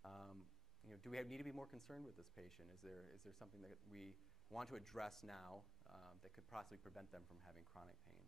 Um, you know, do we have, need to be more concerned with this patient? Is there, is there something that we want to address now um, that could possibly prevent them from having chronic pain?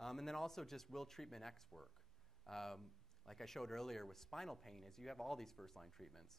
Um, and then also just will treatment X work? Like I showed earlier with spinal pain, is you have all these first line treatments.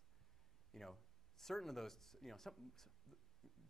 You know, certain of those, you know, some,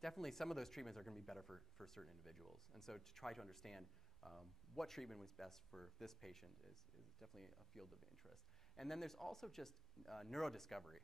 definitely some of those treatments are going to be better for, for certain individuals. And so to try to understand um, what treatment was best for this patient is, is definitely a field of interest. And then there's also just uh, neurodiscovery.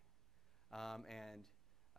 Um, and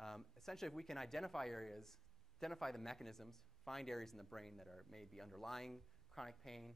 um, essentially, if we can identify areas, identify the mechanisms, find areas in the brain that are maybe underlying chronic pain,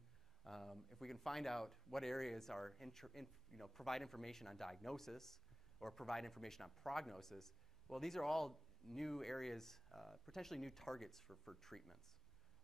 um, if we can find out what areas are, you know, provide information on diagnosis or provide information on prognosis, well, these are all new areas, uh, potentially new targets for, for treatments.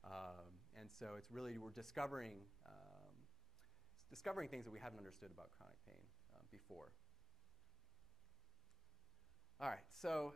Um, and so it's really, we're discovering, um, discovering things that we haven't understood about chronic pain uh, before. All right, so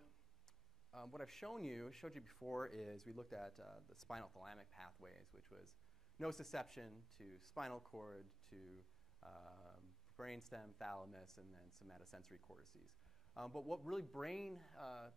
um, what I've shown you, showed you before, is we looked at uh, the spinothalamic pathways, which was nociception to spinal cord to um, brainstem, thalamus, and then somatosensory cortices. Um, but what really brain uh,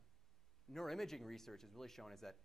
neuroimaging research has really shown is that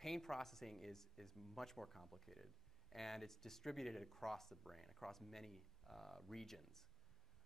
pain processing is, is much more complicated and it's distributed across the brain, across many uh, regions,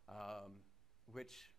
um, which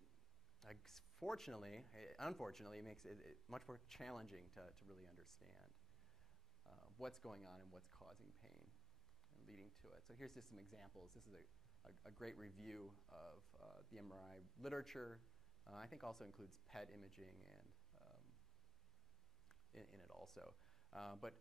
uh, fortunately, unfortunately, makes it, it, much more challenging to, to really understand uh, what's going on and what's causing pain and leading to it. So here's just some examples. This is a, a, a great review of uh, the MRI literature. Uh, I think also includes PET imaging and um, in, in, it also. Uh, but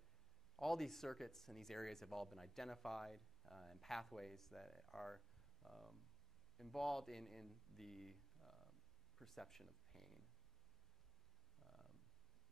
all these circuits and these areas have all been identified uh, and pathways that are um, involved in, in the um, perception of pain. Um,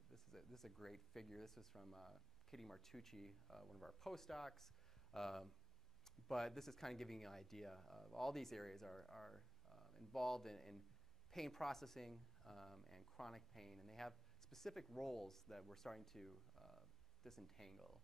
this, is a, this is a great figure. This is from uh, Kitty Martucci, one of our postdocs. But this is kind of giving you an idea of all these areas are, are uh, involved in, in, pain processing um, and chronic pain, and they have specific roles that we're starting to uh, disentangle,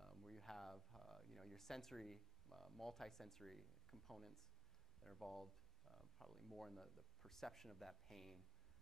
um, where you have uh, you know, your sensory, uh, multisensory components that are involved uh, probably more in the, the, perception of that pain.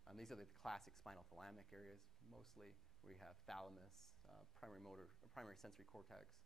Um, these are the classic spinothalamic areas mostly, where you have thalamus, uh, primary motor, primary sensory cortex,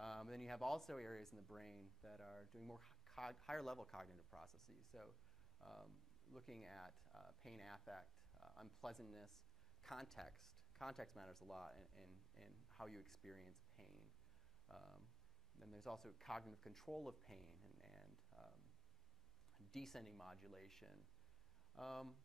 um, then you have also areas in the brain that are doing more higher level cognitive processes. So um, looking at uh, pain affect, uh, unpleasantness, context. Context matters a lot in, in, in how you experience pain. Um, then there's also cognitive control of pain and, and um, descending modulation. Um,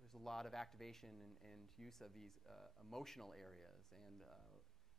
there's a lot of activation and, and use of these uh, emotional areas and uh,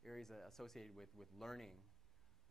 areas associated with, with learning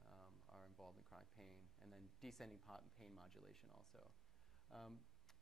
um, are involved in chronic pain, and then descending pain modulation also. Um,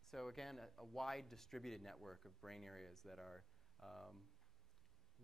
so again, a, a, wide distributed network of brain areas that are um,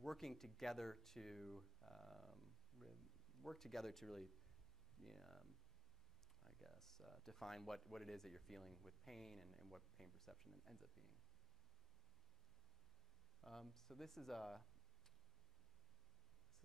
working together to um, work together to really, you I guess, uh, define what, what it is that you're feeling with pain and, and what pain perception ends up being. Um, so this is a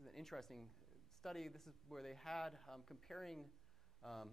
is an interesting study. This is where they had um, comparing um,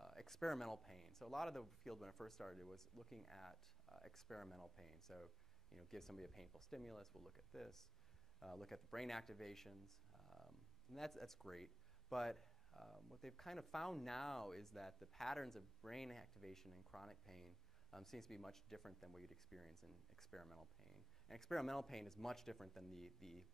uh, experimental pain. So a lot of the field when it first started was looking at uh, experimental pain. So you know, give somebody a painful stimulus. We'll look at this. Uh, look at the brain activations, um, and that's that's great. But um, what they've kind of found now is that the patterns of brain activation in chronic pain um, seems to be much different than what you'd experience in experimental pain. And experimental pain is much different than the, the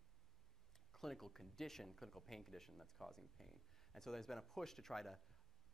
clinical condition, clinical pain condition that's causing pain. And so there's been a push to try to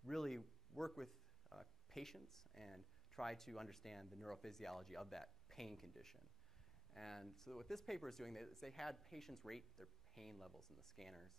really work with uh, patients and try to understand the neurophysiology of that pain condition. And so what this paper is doing is they had patients rate their pain levels in the scanners.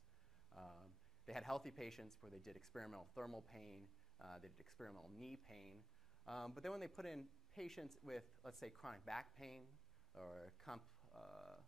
Um, they had healthy patients where they did experimental thermal pain, uh, they did experimental knee pain, um, but then when they put in patients with, let's say, chronic back pain or comp, uh,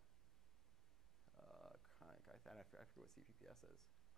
chronic, I, I, forget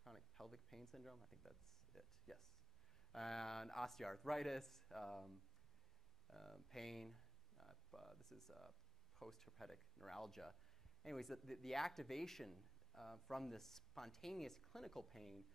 chronic pelvic pain syndrome, I think that's it, yes. And osteoarthritis, um, uh, pain, uh, this is uh, post-herpetic neuralgia. Anyways, the, the, activation uh, from this spontaneous clinical pain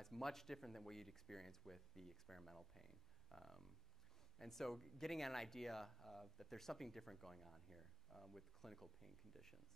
is much different than what you'd experience with the experimental pain. Um, and so getting an idea that there's something different going on here um, with clinical pain conditions.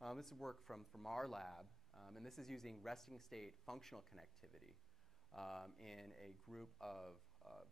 Um, this is work from, from our lab, um, and this is using resting state functional connectivity um, in a group of uh,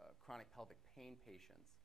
uh, chronic pelvic pain patients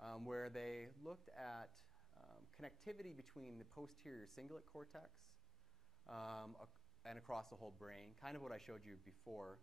um, where they looked at um, connectivity between the posterior cingulate cortex and across the whole brain, kind of what I showed you before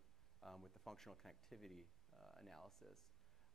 with the functional connectivity uh, analysis.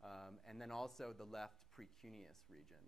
Um, and then also the left precuneus region.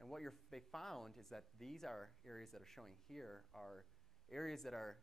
And what they found is that these are areas that are showing here are areas that are,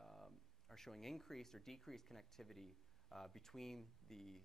um, are showing increased or decreased connectivity uh, between the,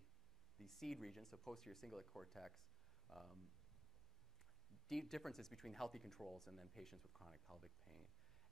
the seed region, so posterior cingulate cortex, um, differences between healthy controls and then patients with chronic pelvic pain.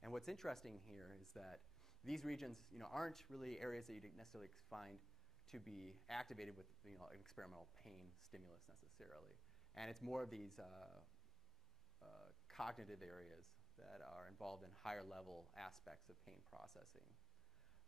And what's interesting here is that these regions you know, aren't really areas that you'd necessarily find to be activated with you know, an experimental pain stimulus necessarily. And it's more of these uh, cognitive areas that are involved in higher level aspects of pain processing.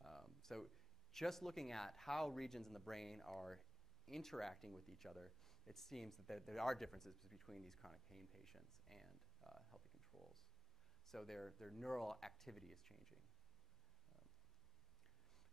Um, so just looking at how regions in the brain are interacting with each other, it seems that there, there are differences between these chronic pain patients and uh, healthy controls. So their, their neural activity is changing.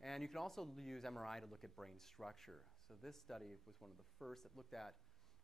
And you can also use MRI to look at brain structure. So this study was one of the first that looked at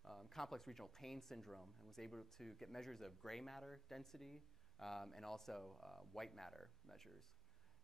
um, complex regional pain syndrome and was able to get measures of gray matter density um, and also uh, white matter measures.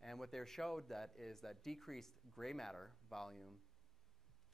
And what they showed that is that decreased gray matter volume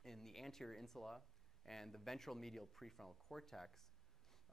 in the anterior insula and the ventral medial prefrontal cortex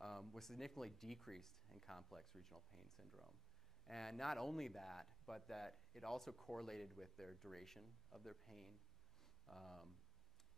um, was significantly decreased in complex regional pain syndrome. And not only that, but that it also correlated with their duration of their pain um,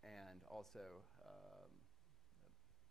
and also um,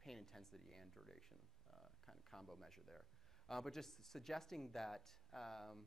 pain intensity and duration, uh, kind of combo measure there. Uh, but just suggesting that um,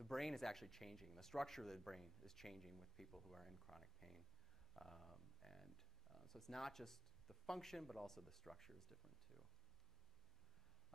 the brain is actually changing. The structure of the brain is changing with people who are in chronic pain. Um, and uh, so it's not just the function, but also the structure is different too.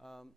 Um,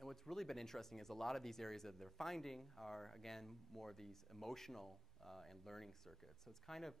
and what's really been interesting is a lot of these areas that they're finding are, again, more of these emotional uh, and learning circuits. So it's kind of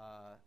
uh,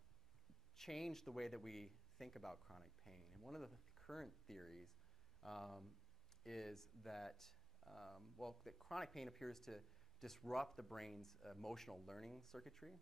changed the way that we think about chronic pain. And one of the current theories um, is that, um, well, that chronic pain appears to disrupt the brain's emotional learning circuitry.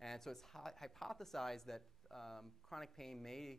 And so it's hy- hypothesized that um, chronic pain may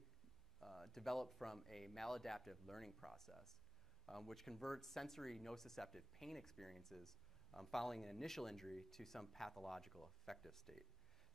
uh, develop from a maladaptive learning process, um, which converts sensory nociceptive pain experiences um, following an initial injury to some pathological affective state.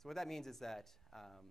So what that means is that, um,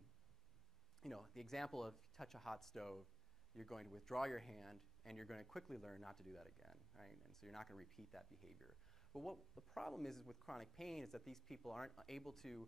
you know, the example of touch a hot stove, you're going to withdraw your hand, and you're going to quickly learn not to do that again, right? And so you're not going to repeat that behavior. But what the problem is, is with chronic pain is that these people aren't able to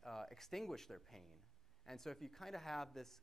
uh, extinguish their pain. And so if you kind of have this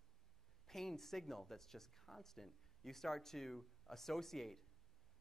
pain signal that's just constant, you start to associate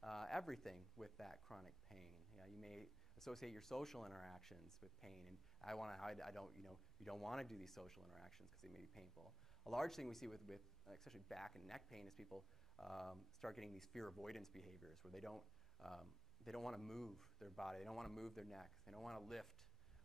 uh, everything with that chronic pain. You may associate your social interactions with pain, and I want to, I, I, don't, you know, you don't want to do these social interactions because they may be painful. A large thing we see with, with especially back and neck pain is people um, start getting these fear avoidance behaviors where they don't, um, they don't want to move their body, they don't want to move their neck, they don't want to lift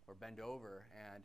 or bend over, and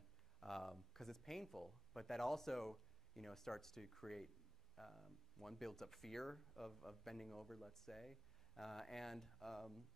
because um, it's painful. But that also, you know, starts to create um, one builds up fear of, of bending over, let's say, uh, and um,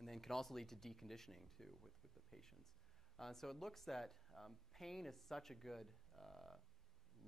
and then can also lead to deconditioning too with, with the patients. Uh, so it looks that um, pain is such a good uh,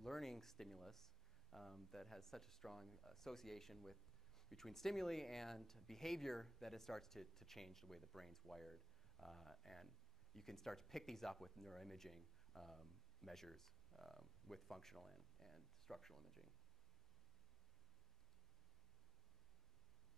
learning stimulus um, that has such a strong association with between stimuli and behavior that it starts to, to change the way the brain's wired. Uh, and you can start to pick these up with neuroimaging um, measures um, with functional and, and structural imaging.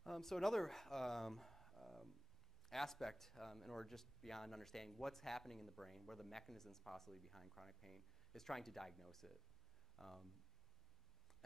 Um, so another um, um, aspect, um, in order just beyond understanding what's happening in the brain, what are the mechanisms possibly behind chronic pain, is trying to diagnose it. Um,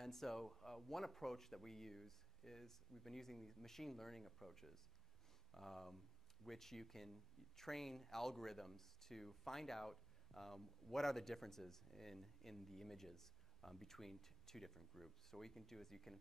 and so uh, one approach that we use is we've been using these machine learning approaches, um, which you can train algorithms to find out um, what are the differences in, in the images um, between two different groups. So what you can do is you can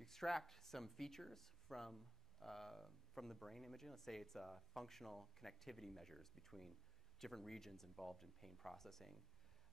extract some features from uh, from the brain imaging. Let's say it's uh, functional connectivity measures between different regions involved in pain processing.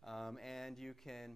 Um, and you can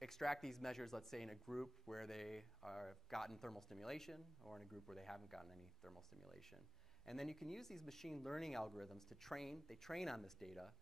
extract these measures, let's say, in a group where they have gotten thermal stimulation or in a group where they haven't gotten any thermal stimulation. And then you can use these machine learning algorithms to train, they train on this data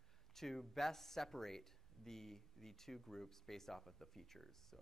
to best separate the, the two groups based off of the features. So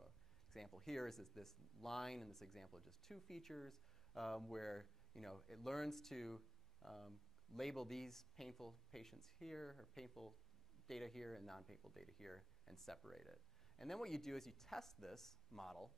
example here is this, this line in this example just two features um, where you know, it learns to um, label these painful patients here or painful data here and non-painful data here and separate it. And then what you do is you test this model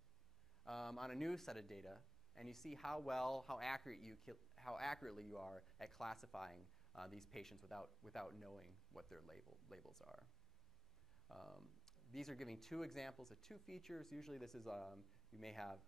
um, on a new set of data and you see how well, how accurate you, how accurately you are at classifying uh, these patients without, without knowing what their label, labels are. Um, these are giving two examples of two features. Usually this is, um, you may have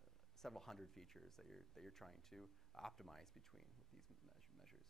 several hundred features that you're, that you're trying to optimize between with these measure, measures.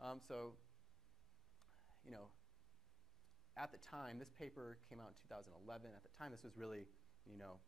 Um, so, you know, at the time, this paper came out in 2011. At the time, this was really, you know,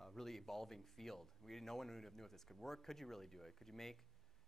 a really evolving field. We no one knew if this could work. Could you really do it? Could you make,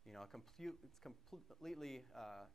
you know, a complete, it's completely uh,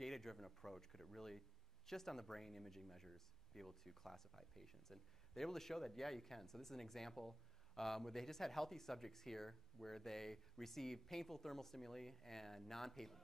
data-driven approach? Could it really, just on the brain imaging measures, be able to classify patients. And they're able to show that, yeah, you can. So this is an example um, where they just had healthy subjects here where they received painful thermal stimuli and non-painful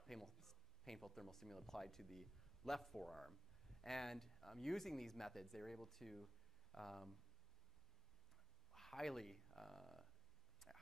painful thermal stimuli applied to the left forearm. And um, using these methods, they were able to um, highly, uh,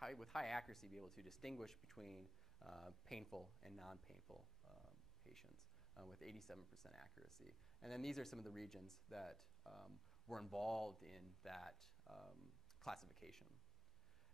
high, with high accuracy, be able to distinguish between uh, painful and non-painful um, patients uh, with 87% accuracy. And then these are some of the regions that um, were involved in that um, classification.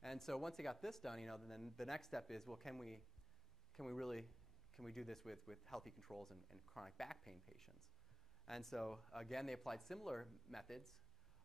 And so once they got this done, you know, then the next step is, well, can we, can we really, can we do this with, with healthy controls and, and chronic back pain patients? And so again, they applied similar methods.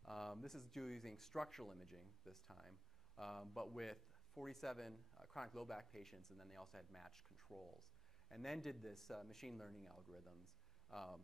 Um, this is using structural imaging this time, um, but with 47 uh, chronic low back patients, and then they also had matched controls and then did this uh, machine learning algorithms um,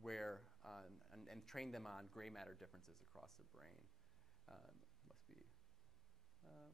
where um, and, and, trained them on gray matter differences across the brain. Um. Um,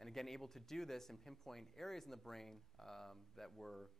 and again, able to do this and pinpoint areas in the brain um, that were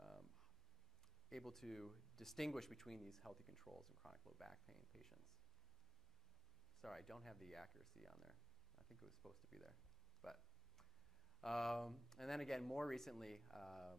um, able to distinguish between these healthy controls and chronic low back pain patients. Sorry, I don't have the accuracy on there. I think it was supposed to be there. But um, and then again, more recently, um,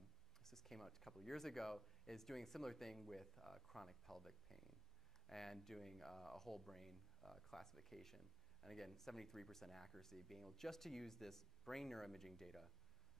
this came out a couple years ago, is doing a similar thing with uh, chronic pelvic pain and doing uh, a whole brain uh, classification. And again, 73% accuracy, being able just to use this brain neuroimaging data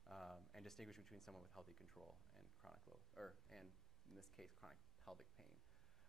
um, and distinguish between someone with healthy control and chronic low, or and in this case, chronic pelvic pain.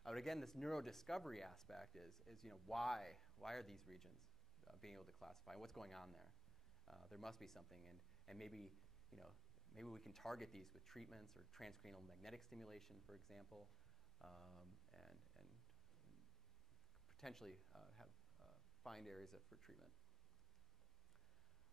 Uh, but again, this neurodiscovery aspect is, is you know, why, why are these regions uh, being able to classify? What's going on there? Uh, there must be something, and, and maybe, you know, maybe we can target these with treatments or transcranial magnetic stimulation, for example, um, and, and potentially uh, have, find areas of, for treatment.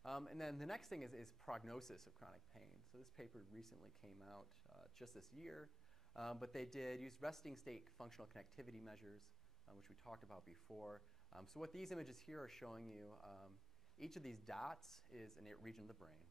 Um, and then the next thing is, is prognosis of chronic pain. So this paper recently came out uh, just this year, um, but they did use resting state functional connectivity measures, uh, which we talked about before. Um, so what these images here are showing you, um, each of these dots is a region of the brain,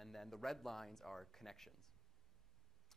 and then the red lines are connections.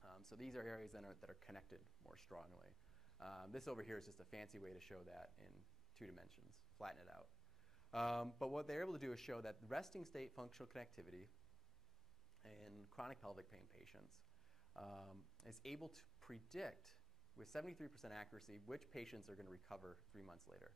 Um, so these are areas that are, that are connected more strongly. Um, this over here is just a fancy way to show that in two dimensions, flatten it out. Um, but what they're able to do is show that resting state functional connectivity in chronic pelvic pain patients um, is able to predict with 73% accuracy which patients are going to recover three months later.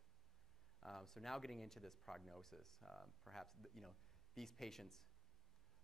Um, so now getting into this prognosis, um, perhaps you know these patients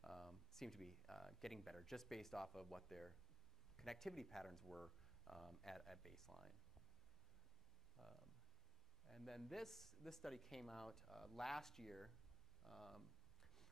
um, seem to be uh, getting better just based off of what their connectivity patterns were um, at, at baseline. And then this, this study came out uh, last year. Um,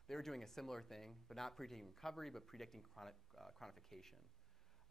they were doing a similar thing, but not predicting recovery, but predicting chronic, uh, chronification.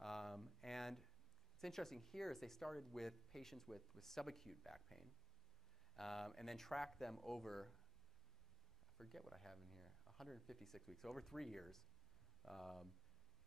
Um, and what's interesting here is they started with patients with, with subacute back pain um, and then tracked them over, I forget what I have in here, 156 weeks, so over three years. Um,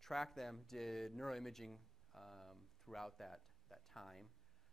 tracked them, did neuroimaging um, throughout that, that time.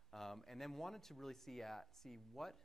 Um, and then wanted to really see, at, see what,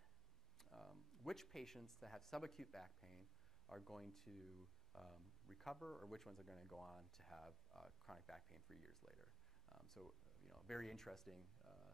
um, which patients that have subacute back pain are going to um, recover or which ones are going to go on to have uh, chronic back pain for years later. Um, so, you know, very interesting uh,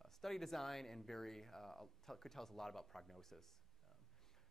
uh, study design and very, uh, could tell us a lot about prognosis. Um,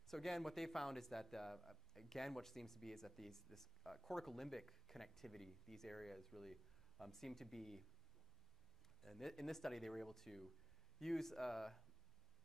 so again, what they found is that, uh, again, what seems to be is that these, this uh, cortical limbic connectivity, these areas really um, seem to be in, th in this study, they were able to use uh,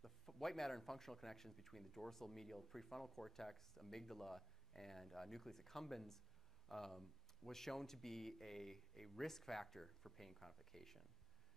the white matter and functional connections between the dorsal medial prefrontal cortex, amygdala, and uh, nucleus accumbens um, was shown to be a, a risk factor for pain chronification.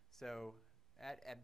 So at, at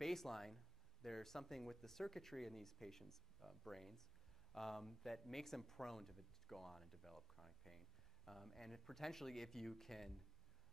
baseline, there's something with the circuitry in these patients' uh, brains um, that makes them prone to, to, go on and develop chronic pain. Um, and potentially, if you can,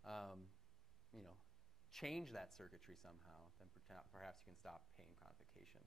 um, you know, change that circuitry somehow, then perhaps you can stop pain chronification.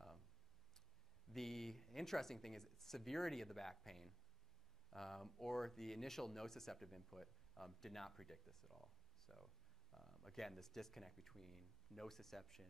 Um, the interesting thing is severity of the back pain um, or the initial nociceptive input um, did not predict this at all. So um, again, this disconnect between nociception,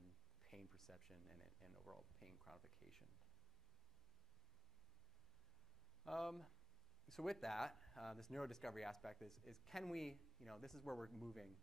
pain perception, and, and overall pain chronification. Um, so with that, uh, this neurodiscovery aspect is, is can we, you know, this is where we're moving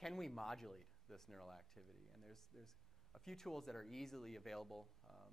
can we modulate this neural activity? And there's, there's a few tools that are easily available um,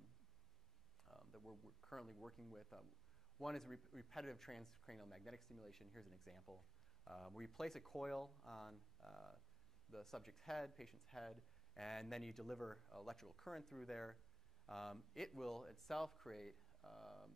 um, that we're, we're, currently working with. Um, one is re repetitive transcranial magnetic stimulation. Here's an example. Uh, where you place a coil on uh, the subject's head, patient's head, and then you deliver electrical current through there. Um, it will itself create, um,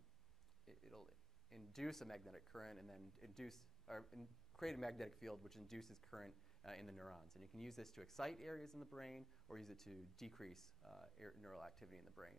it, will induce a magnetic current and then induce, or in, create a magnetic field which induces current uh, in the neurons. And you can use this to excite areas in the brain or use it to decrease uh, neural activity in the brain.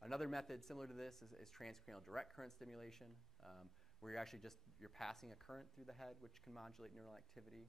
Another method similar to this is, is transcranial direct current stimulation, um, where you're actually just you're passing a current through the head, which can modulate neural activity.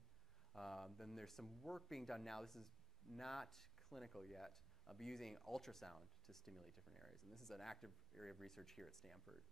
Um, then there's some work being done now. This is not clinical yet, uh, but using ultrasound to stimulate different areas. And this is an active area of research here at Stanford.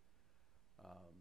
Um,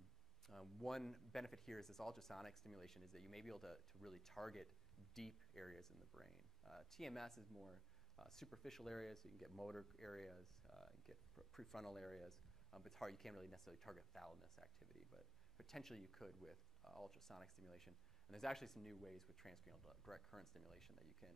um, one benefit here is this ultrasonic stimulation is that you may be able to, to really target deep areas in the brain. Uh, TMS is more uh, superficial areas, so you can get motor areas, uh, get prefrontal areas, um, but it's hard, you can't really necessarily target thalamus activity, but potentially you could with uh, ultrasonic stimulation. And there's actually some new ways with transcranial direct current stimulation that you can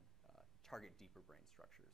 target deeper brain structures.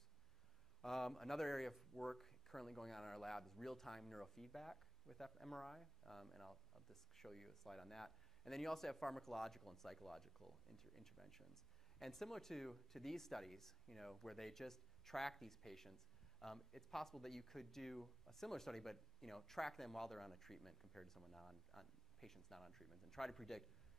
Um, another area of work currently going on in our lab is real-time neurofeedback with fMRI, um, and I'll, I'll, just show you a slide on that. And then you also have pharmacological and psychological inter- interventions. And similar to, to these studies, you know, where they just track these patients, um, it's possible that you could do a similar study, but you know, track them while they're on a treatment compared to someone not on, patients not on treatments, and try to predict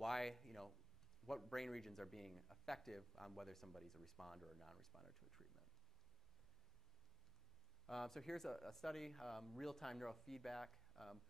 why, you know, what brain regions are being effective on whether somebody's a responder or non-responder to a treatment. Uh, so here's a, a study, um, real-time neurofeedback. Um,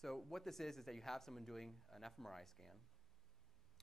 so what this is is that you have someone doing an fMRI scan,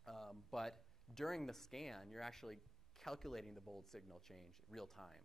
um, but during the scan, you're actually calculating the bold signal change real time.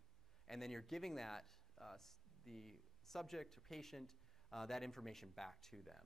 And then you're giving that, uh, the subject or patient, uh, that information back to them.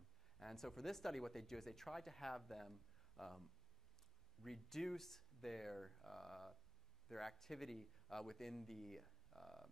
And so for this study, what they do is they tried to have them um, reduce their, uh, their activity uh, within the uh,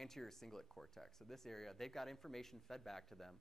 anterior cingulate cortex. So this area, they've got information fed back to them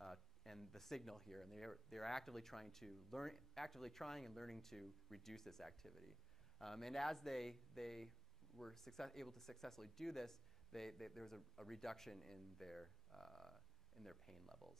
uh, and the signal here, and they're, they're actively trying to learn, actively trying and learning to reduce this activity. Um, and as they, they were success, able to successfully do this, they, they, there was a, a, reduction in their, uh, in their pain levels.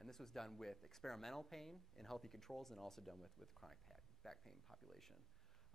And this was done with experimental pain in healthy controls and also done with, with chronic back pain population.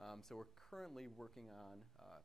Um, so we're currently working on, uh,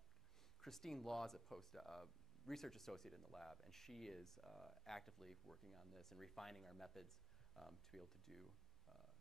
Christine Law is a post, uh, research associate in the lab, and she is uh, actively working on this and refining our methods um, to be able to do, uh,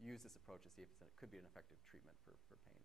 use this approach to see if it could be an effective treatment for, for pain.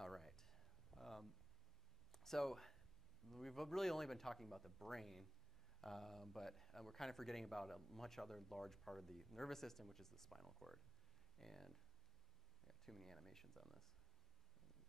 All right. Um, so we've really only been talking about the brain, um, but uh, we're kind of forgetting about a much other large part of the nervous system, which is the spinal cord. And I got too many animations on this.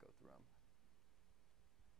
Go through them.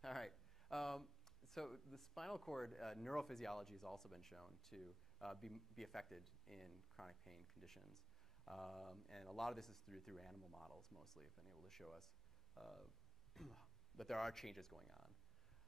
All right. Um, so the spinal cord uh, neurophysiology has also been shown to uh, be, be affected in chronic pain conditions. Um, and a lot of this is through, through animal models mostly, have been able to show us. Uh, but there are changes going on.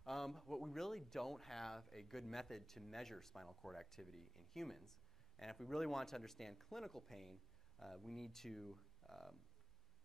Um, what we really don't have a good method to measure spinal cord activity in humans. And if we really want to understand clinical pain, uh, we need to, um,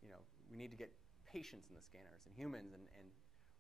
you know, we need to get patients in the scanners and humans and, and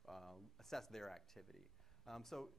uh, assess their activity. Um, so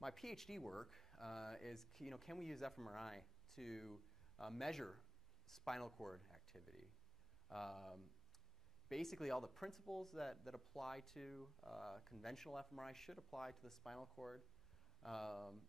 my PhD work uh, is, you know, can we use fMRI to uh, measure spinal cord activity? Um, basically, all the principles that, that apply to uh, conventional fMRI should apply to the spinal cord. Um,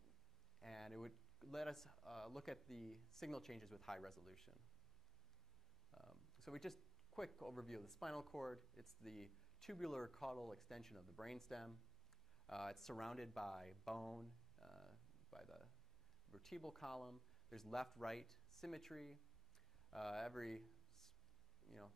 and it would let us uh, look at the signal changes with high resolution. Um, so we just quick overview of the spinal cord. It's the tubular caudal extension of the brainstem. Uh, it's surrounded by bone, uh, by the vertebral column. There's left-right symmetry. Uh, every, you know,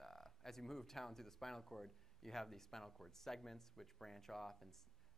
uh, as you move down through the spinal cord, you have these spinal cord segments which branch off and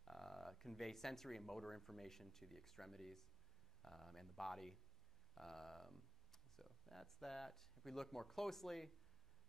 uh, convey sensory and motor information to the extremities um, and the body. Um, so that's that. If we look more closely,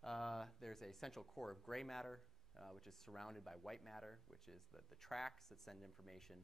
uh, there's a central core of gray matter, uh, which is surrounded by white matter, which is the, the tracks that send information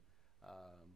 um,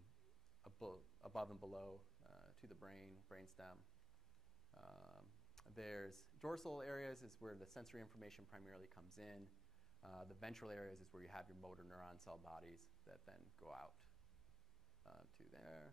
abo above and below uh, to the brain, brainstem. Um, there's dorsal areas is where the sensory information primarily comes in. Uh, the ventral areas is where you have your motor neuron cell bodies that then go out uh, to there.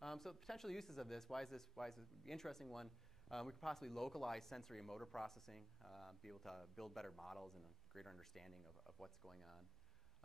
Um, so potential uses of this, why is this, why is this interesting one? Um, we could possibly localize sensory and motor processing, uh, be able to build better models and a greater understanding of, of what's going on.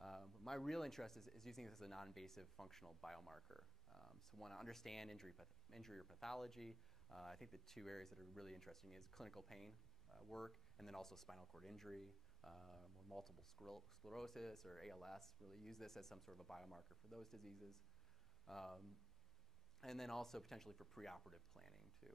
Um, my real interest is, is, using this as a non-invasive functional biomarker. Um, so want to understand injury, injury or pathology. Uh, I think the two areas that are really interesting is clinical pain uh, work and then also spinal cord injury um, or multiple sclerosis or ALS. Really use this as some sort of a biomarker for those diseases. Um, and then also potentially for preoperative planning too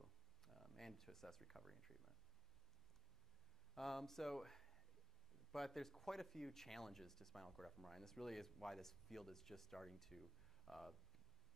and to assess recovery and treatment. Um, so, but there's quite a few challenges to spinal cord fMRI, and this really is why this field is just starting to, uh,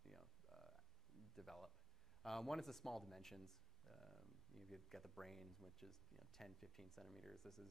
you know, uh, develop. Um, one is the small dimensions. Um, you've got the brain, which is you know, 10, 15 centimeters. This is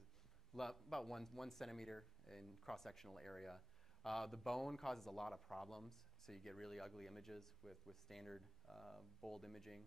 about one, one centimeter in cross-sectional area. Uh, the bone causes a lot of problems, so you get really ugly images with, with standard uh, bold imaging.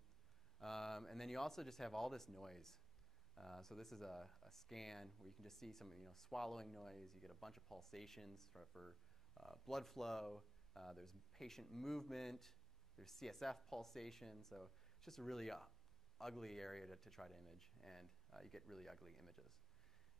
Um, and then you also just have all this noise. Uh, so this is a, a, scan where you can just see some you know, swallowing noise. You get a bunch of pulsations for, for uh, blood flow. Uh, there's patient movement. There's CSF pulsation. So it's just a really uh, ugly area to, to try to image, and uh, you get really ugly images.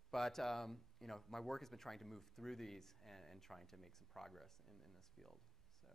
But um, you know, my work has been trying to move through these and, and trying to make some progress in, in this field. So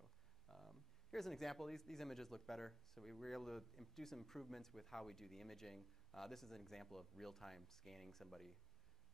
um, here's an example. These, these images look better. So we were able to do some improvements with how we do the imaging. Uh, this is an example of real-time scanning somebody,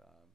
um,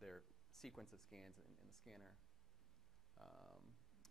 their sequence of scans in, in the scanner. Um,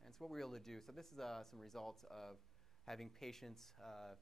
and so what we were able to do, so this is uh, some results of having patients, uh,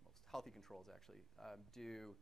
most healthy controls actually, uh, do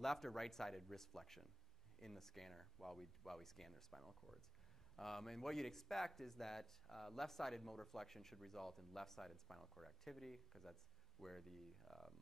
left or right-sided wrist flexion in the scanner while we, while we scan their spinal cords. Um, and what you'd expect is that uh, left-sided motor flexion should result in left-sided spinal cord activity because that's where the um,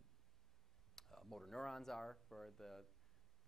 uh, motor neurons are for the,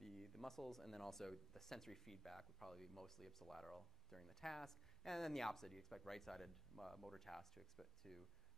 the, the, muscles, and then also the sensory feedback would probably be mostly ipsilateral during the task. And then the opposite, you expect right-sided uh, motor tasks to, expect to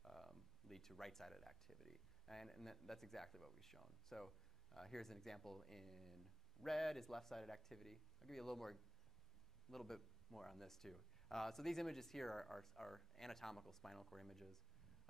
um, lead to right-sided activity. And, and that, that's exactly what we've shown. So uh, here's an example in red is left-sided activity. I'll give you a little more, a little bit more on this too. Uh, so these images here are, are, are anatomical spinal cord images.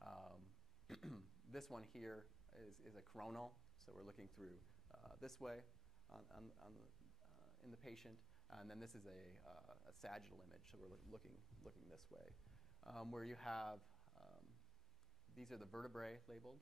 Um, this one here is, is a coronal, so we're looking through uh, this way on, on, on the, uh, in the patient. And then this is a, uh, a sagittal image, so we're looking, looking this way, um, where you have, um, these are the vertebrae labeled.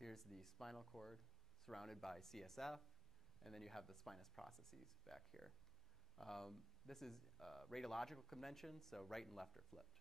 Here's the spinal cord surrounded by CSF, and then you have the spinous processes back here. Um, this is uh, radiological convention, so right and left are flipped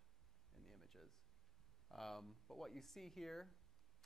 in the images. Um, but what you see here,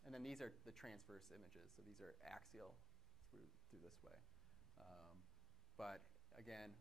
and then these are the transverse images, so these are axial through, through this way. Um, but again,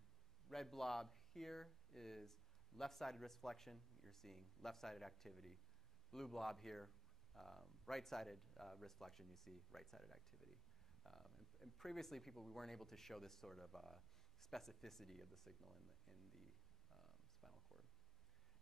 red blob here is left-sided wrist flexion. You're seeing left-sided activity. Blue blob here, um, right-sided uh, wrist flexion, you see right-sided activity. Um, and, and, previously, people, we weren't able to show this sort of uh, specificity of the signal in the, in the um, spinal cord.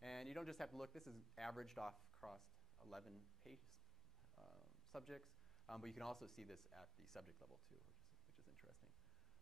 And you don't just have to look, this is averaged off across 11 patient, uh, subjects, um, but you can also see this at the subject level too, which is, which is interesting.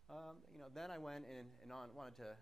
Um, you know, then I went and, and on, wanted to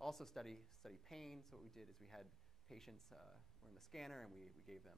also study, study pain. So what we did is we had patients uh, were in the scanner and we, we gave them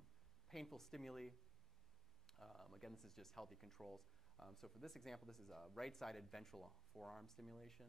painful stimuli. Um, again, this is just healthy controls. Um, so for this example, this is a right-sided ventral forearm stimulation.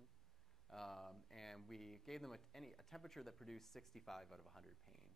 Um, and we gave them a, any, a temperature that produced 65 out of 100 pain.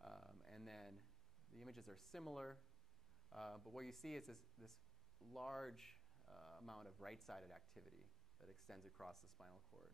Um, and then the images are similar, uh, but what you see is this, this large uh, amount of right-sided activity that extends across the spinal cord.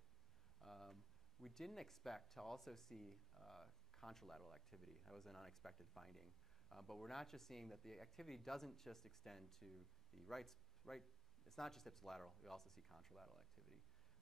Um, we didn't expect to also see uh, contralateral activity. That was an unexpected finding. Uh, but we're not just seeing that the activity doesn't just extend to the right, right it's not just ipsilateral, we also see contralateral activity.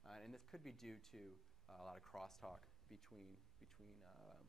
Uh, and this could be due to uh, a lot of crosstalk between, between, uh,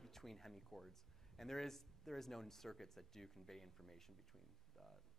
between hemichords. And there is, there is known circuits that do convey information between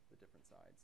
the different sides.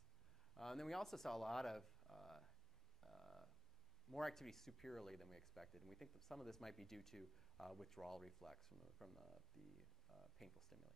and then we also saw a lot of more activity superiorly than we expected. And we think that some of this might be due to uh, withdrawal reflex from the, from the, the uh, painful stimuli.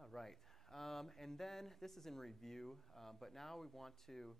All right. Um, and then this is in review, um, but now we want to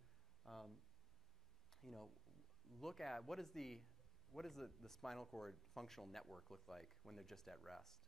um, you know, look at what is the what does the, the spinal cord functional network look like when they're just at rest?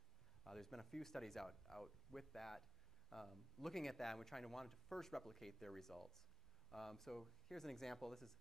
Uh, there's been a few studies out, out with that. Um, looking at that, and we're trying to want to first replicate their results. Um, so here's an example. This is,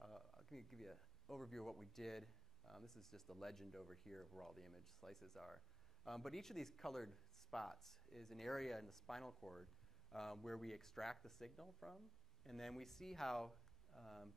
uh, I'll give you, an overview of what we did. Um, this is just a legend over here of where all the image slices are. Um, but each of these colored spots is an area in the spinal cord um, where we extract the signal from. And then we see how um,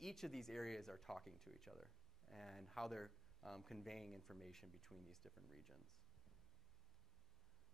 each of these areas are talking to each other and how they're um, conveying information between these different regions.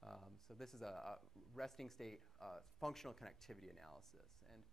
Um, so this is a, a resting state uh, functional connectivity analysis. And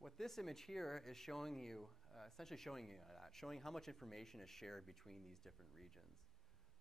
what this image here is showing you, uh, essentially showing you that, showing how much information is shared between these different regions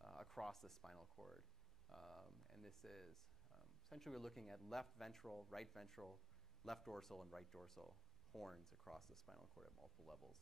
uh, across the spinal cord. Um, and this is, um, essentially we're looking at left ventral, right ventral, left dorsal, and right dorsal horns across the spinal cord at multiple levels.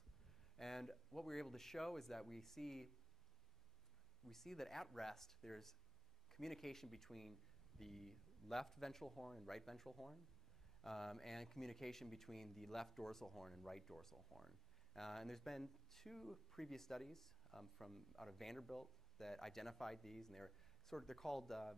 And what we are able to show is that we see, we see that at rest there's communication between the left ventral horn and right ventral horn, um, and communication between the left dorsal horn and right dorsal horn. Uh, and there's been two previous studies um, from out of Vanderbilt that identified these, and they're sort of they're called uh,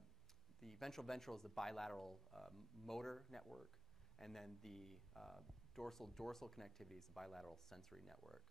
the ventral ventral is the bilateral um, motor network, and then the uh, dorsal dorsal connectivity is the bilateral sensory network.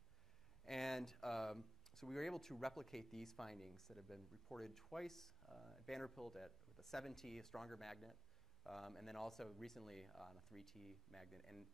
And um, so we were able to replicate these findings that have been reported twice uh, at Vanderbilt at, with a 7T, a stronger magnet, um, and then also recently on a 3T magnet. And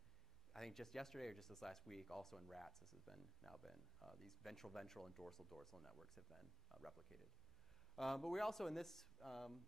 I think just yesterday or just this last week, also in rats, this has been now been uh, these ventral ventral and dorsal dorsal networks have been uh, replicated. Um, but we also in this um,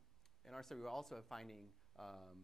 in our study we also have finding um,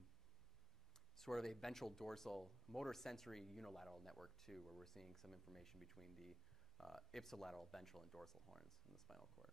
sort of a ventral dorsal motor sensory unilateral network too, where we're seeing some information between the uh, ipsilateral, ventral, and dorsal horns in the spinal cord.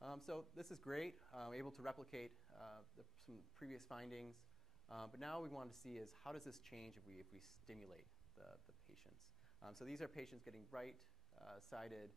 Um, so this is great, uh, able to replicate uh, the, some previous findings. Uh, but now we want to see is how does this change if we, if we stimulate the, the patients. Um, so these are patients getting right-sided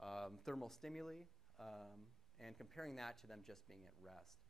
uh, um, thermal stimuli um, and comparing that to them just being at rest.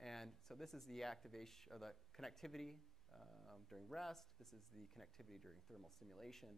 And so this is the activation, or the connectivity um, during rest. This is the connectivity during thermal stimulation.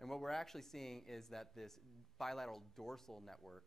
And what we're actually seeing is that this bilateral dorsal network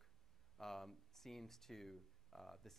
um, seems to, uh, this,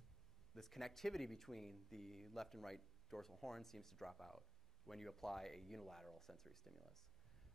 this connectivity between the left and right dorsal horn seems to drop out when you apply a unilateral sensory stimulus.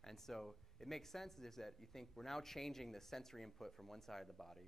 And so it makes sense is that you think we're now changing the sensory input from one side of the body,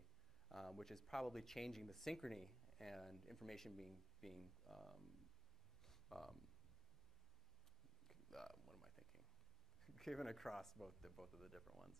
um, which is probably changing the synchrony and information being, being um, um, given across both, the, both of the different ones.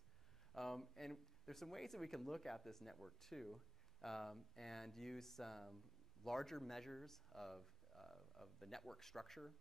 Um, and there's some ways that we can look at this network too um, and use some larger measures of, uh, of the network structure.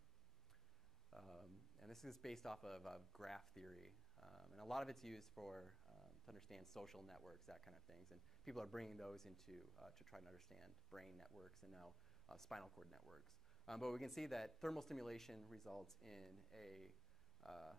Um, and this is based off of, of graph theory. Um, and a lot of it's used for to understand social networks, that kind of things. And people are bringing those into uh, to try to understand brain networks and now uh, spinal cord networks. Um, but we can see that thermal stimulation results in a uh,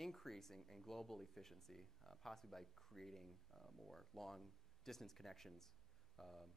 increase in, in global efficiency, uh, possibly by creating uh, more long distance connections, um,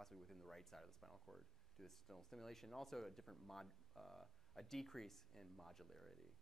possibly within the right side of the spinal cord to this stimulation, and also a different mod, uh, a decrease in modularity.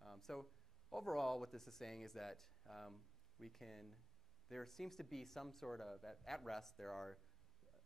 Um, so overall, what this is saying is that um, we can, there seems to be some sort of, at, at rest, there are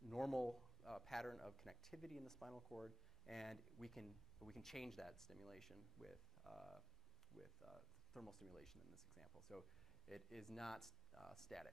normal uh, pattern of connectivity in the spinal cord, and we can, we can change that stimulation with, uh, with uh, thermal stimulation in this example. So it is not uh, static.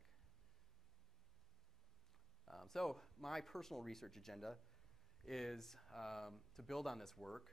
Um, so my personal research agenda is um, to build on this work,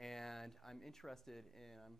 and I'm interested in, I'm,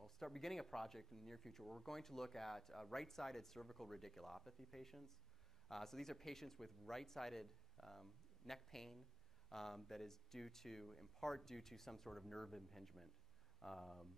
well, start beginning a project in the near future where we're going to look at uh, right-sided cervical radiculopathy patients. Uh, so these are patients with right-sided um, neck pain um, that is due to, in part due to some sort of nerve impingement. Um,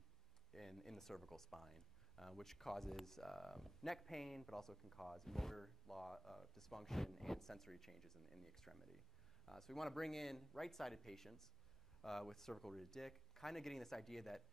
in, in the cervical spine, uh, which causes um, neck pain, but also can cause motor law, uh, dysfunction and sensory changes in, in the extremity. Uh, so we want to bring in right-sided patients uh, with cervical radic, kind of getting this idea that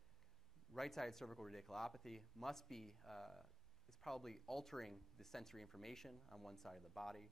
right-sided cervical radiculopathy must be, uh, is probably altering the sensory information on one side of the body.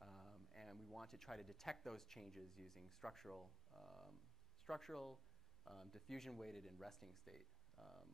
Um, and we want to try to detect those changes using structural, um, structural um, diffusion weighted and resting state um,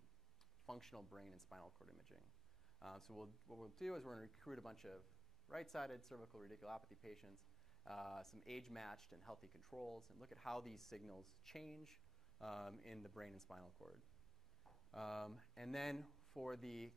functional brain and spinal cord imaging. Uh, so we'll, what we'll do is we're going to recruit a bunch of right-sided cervical radiculopathy patients, uh, some age-matched and healthy controls, and look at how these signals change um, in the brain and spinal cord. Um, and then for the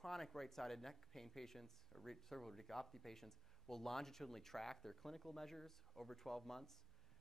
chronic right-sided neck pain patients, or cervical radiculopathy patients, we'll longitudinally track their clinical measures over 12 months,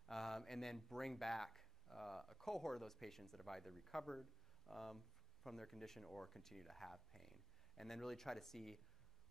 um, and then bring back uh, a cohort of those patients that have either recovered um, from their condition or continue to have pain. And then really try to see,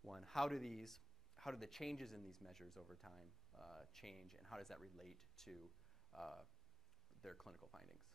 one, how do these, how do the changes in these measures over time uh, change and how does that relate to uh, their clinical findings.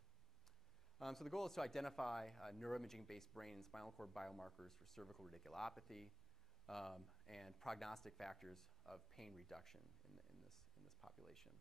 Um, so the goal is to identify uh, neuroimaging-based brain and spinal cord biomarkers for cervical radiculopathy um, and prognostic factors of pain reduction in, in, this, in this population.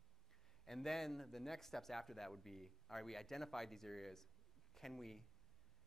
And then the next steps after that would be, all right, we identified these areas. Can we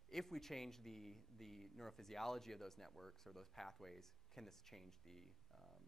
if we change the, the neurophysiology of those networks or those pathways, can this change the, um,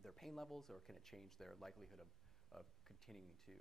their pain levels or can it change their likelihood of, of continuing to?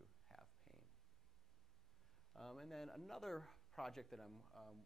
Um, and then another project that I'm um,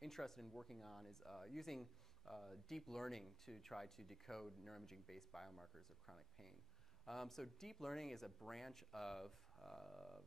interested in working on is uh, using uh, deep learning to try to decode neuroimaging-based biomarkers of chronic pain. Um, so deep learning is a branch of, uh,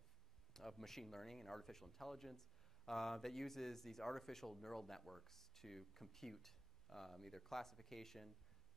of machine learning and artificial intelligence uh, that uses these artificial neural networks to compute um, either classification,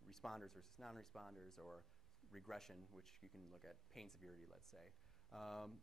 responders versus non-responders, or regression, which you can look at pain severity, let's say. Um,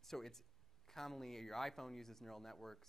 so it's commonly, your iPhone uses neural networks.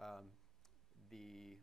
Um, the,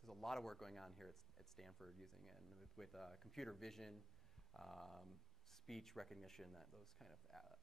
there's a lot of work going on here at, at Stanford using it with, with uh, computer vision, um, speech recognition, that, those kind of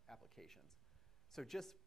applications. So just,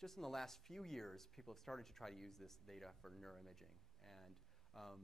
just in the last few years, people have started to try to use this data for neuroimaging. And um,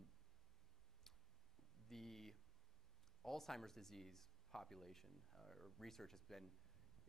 the Alzheimer's disease population uh, research has been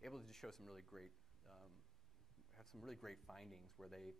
able to show some really great, um, have some really great findings where they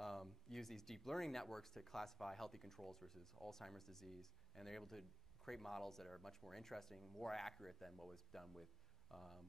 um, use these deep learning networks to classify healthy controls versus Alzheimer's disease, and they're able to create models that are much more interesting, more accurate than what was done with um,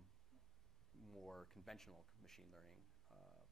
more conventional machine learning uh,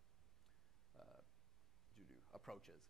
uh, approaches.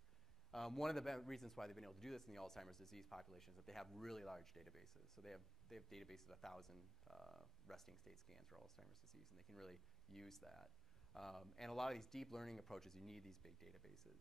Um, one of the reasons why they've been able to do this in the Alzheimer's disease population is that they have really large databases. So they have, they have databases of 1,000 uh, resting state scans for Alzheimer's disease, and they can really use that. Um, and a lot of these deep learning approaches, you need these big databases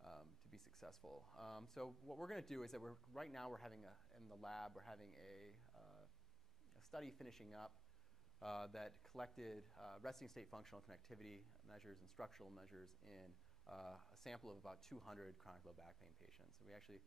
um, to be successful. Um, so what we're going to do is that we're, right now we're having a, in the lab, we're having a, uh, a study finishing up uh, that collected uh, resting state functional connectivity measures and structural measures in uh, a sample of about 200 chronic low back pain patients. And we actually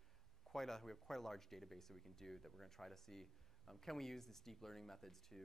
quite a, we have quite a large database that we can do that we're going to try to see um, can we use these deep learning methods to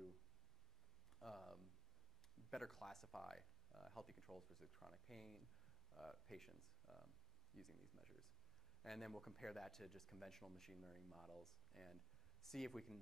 um, better classify healthy controls versus chronic pain uh, patients um, using these measures. And then we'll compare that to just conventional machine learning models and see if we can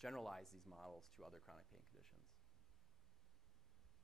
generalize these models to other chronic pain conditions.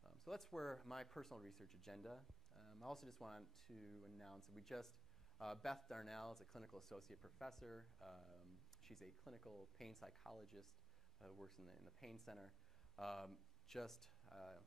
Um, so that's where my personal research agenda. Um, I also just want to announce that we just, uh, Beth Darnall is a clinical associate professor. Um, she's a clinical pain psychologist uh, works in the, in the pain center. Um, just, uh,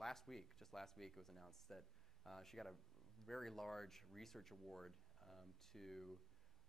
last week, just last week, it was announced that uh, she got a very large research award um, to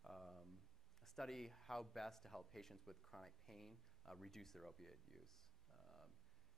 um, study how best to help patients with chronic pain uh, reduce their opioid use. Um,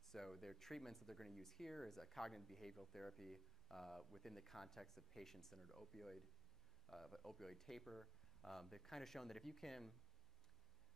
so their treatments that they're going to use here is a cognitive behavioral therapy uh, within the context of patient-centered opioid, uh, opioid taper. Um, they've kind of shown that if you can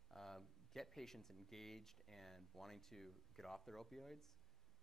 um, get patients engaged and wanting to get off their opioids,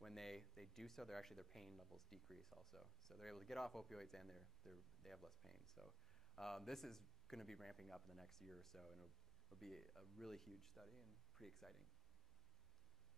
when they, they do so, they're actually their pain levels decrease also. So they're able to get off opioids and they're, they're, they have less pain. So um, this is going to be ramping up in the next year or so, and it'll, it'll be a, really huge study and pretty exciting.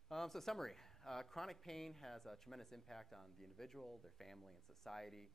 Um, so summary, uh, chronic pain has a tremendous impact on the individual, their family, and society.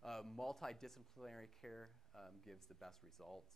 Uh, multidisciplinary care um, gives the best results.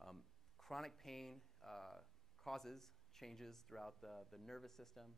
Um, chronic pain uh, causes changes throughout the, the nervous system,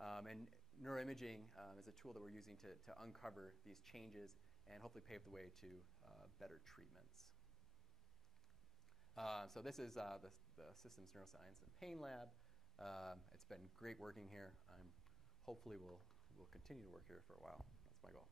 um, and neuroimaging um, is a tool that we're using to, to uncover these changes and hopefully pave the way to uh, better treatments. Uh, so this is uh, the, the Systems Neuroscience and Pain Lab. Um, it's been great working here. I'm hopefully we'll we'll continue to work here for a while. That's my goal.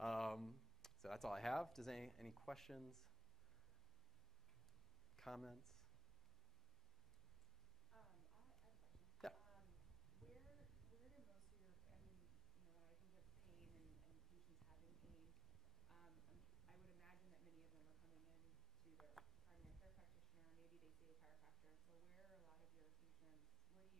Um, so that's all I have. Does any any questions, comments?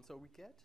Um, so we get,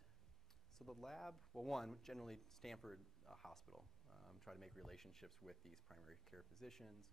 so the lab, well, one, generally Stanford uh, Hospital. Um, try to make relationships with these primary care physicians,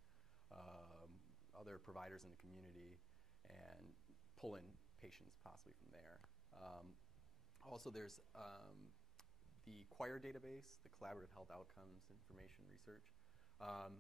um, other providers in the community, and pull in patients possibly from there. Um, also, there's um, the CHOIR database, the Collaborative Health Outcomes Information Research. Um,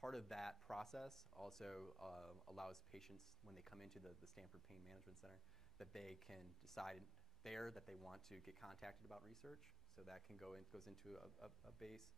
part of that process also uh, allows patients, when they come into the, the Stanford Pain Management Center, that they can decide there that they want to get contacted about research. So that can go in, goes into a, a, a base.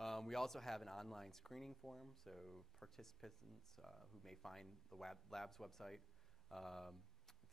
Um, we also have an online screening form, so participants uh, who may find the lab's website um,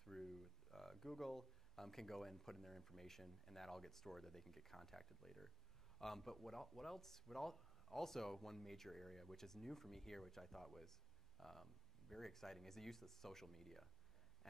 through uh, Google um, can go in and put in their information, and that all gets stored that they can get contacted later. Um, but what, what else? What al also one major area, which is new for me here, which I thought was um, very exciting, is the use of social media.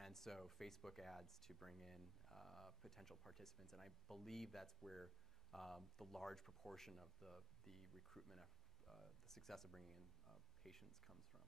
and so Facebook ads to bring in uh, potential participants. And I believe that's where um, the large proportion of the, the recruitment of uh, the success of bringing in uh, patients comes from.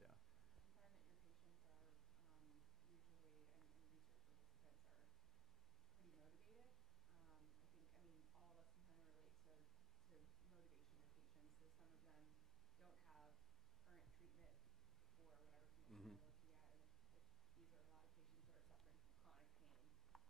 Yeah. I find that your patients are um, usually, and, and research participants are pretty motivated. Um, I think, I mean, all of us can kind of relate to, to motivation of patients. So some of them don't have current treatment for whatever condition Mhm. they're looking at. And if, if these are a lot of patients who are suffering from chronic pain,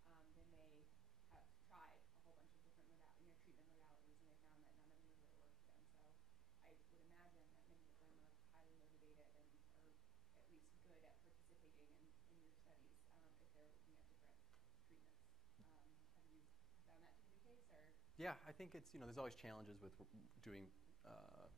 um, they may have tried a whole bunch of different moda- you know, treatment modalities and they found that none of them have really worked for them. So I would imagine that many of them are highly motivated and are at least good at participating in, in your studies um, if they're looking at different treatments. Um, have you found that to be the case, or Yeah, I think it's, you know, there's always challenges with doing uh,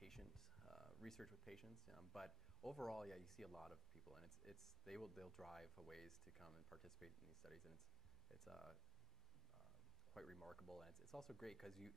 patient uh, research with patients, um, but overall, yeah, you see a lot of people, and it's, it's they will they'll drive ways to come and participate in these studies, and it's it's uh, um, quite remarkable, and it's, it's also great because you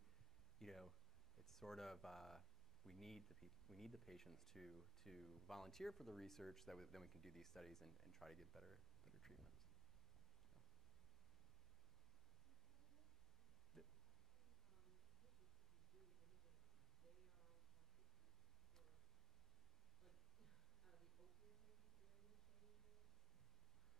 you know it's sort of uh, we need the peop- we need the patients to to volunteer for the research that we, then we can do these studies and, and try to get better better treatments.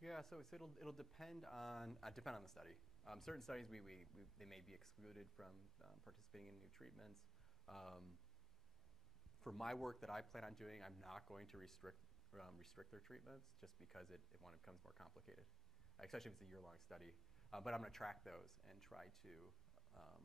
Yeah. Yeah, so, so it'll, it'll depend on uh, depend on the study. Um, certain studies we, we, we they may be excluded from um, participating in new treatments. Um, for my work that I plan on doing, I'm not going to restrict um, restrict their treatments just because it, it one, it becomes more complicated, especially if it's a year long study. Uh, but I'm going to track those and try to um,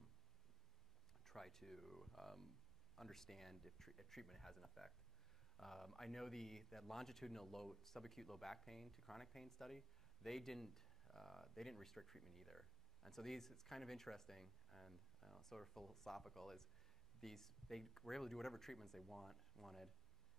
try to um, understand if, tre- if treatment. Um, I know the that longitudinal low subacute low back pain to chronic pain study. They didn't uh, they didn't restrict treatment either, and so these it's kind of interesting and uh, sort of philosophical. Is these they were able to do whatever treatments they want wanted,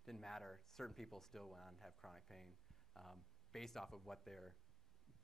didn't matter. Certain people still went on to have chronic pain um, based off of what their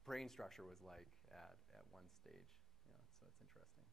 brain structure was like at, at one stage. You know, so it's interesting.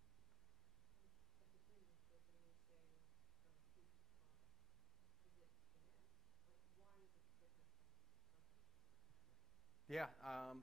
Yeah, um,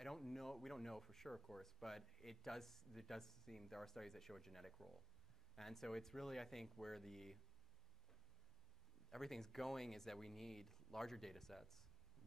I don't know. We don't know for sure, of course, but it does. It does seem there are studies that show a genetic role, and so it's really, I think, where the everything's going is that we need larger data sets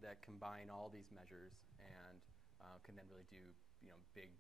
that combine all these measures and uh, can then really do, you know, big,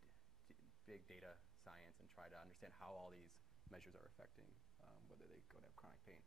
big data science and try to understand how all these measures are affecting um, whether they go to have chronic pain.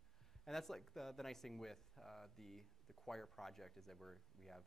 And that's like the, the nice thing with uh, the the Choir project is that we're we have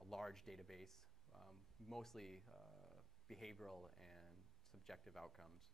a large database, um, mostly uh, behavioral and subjective outcomes.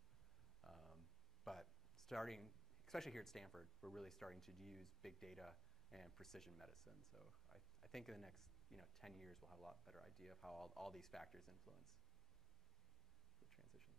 Um, but starting, especially here at Stanford, we're really starting to use big data and precision medicine. So I, I think in the next you know 10 years we'll have a lot better idea of how all, all these factors influence the transition.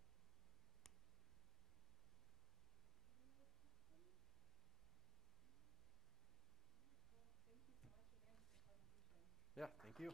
well, thank you so much again for the presentation. Yeah, thank you.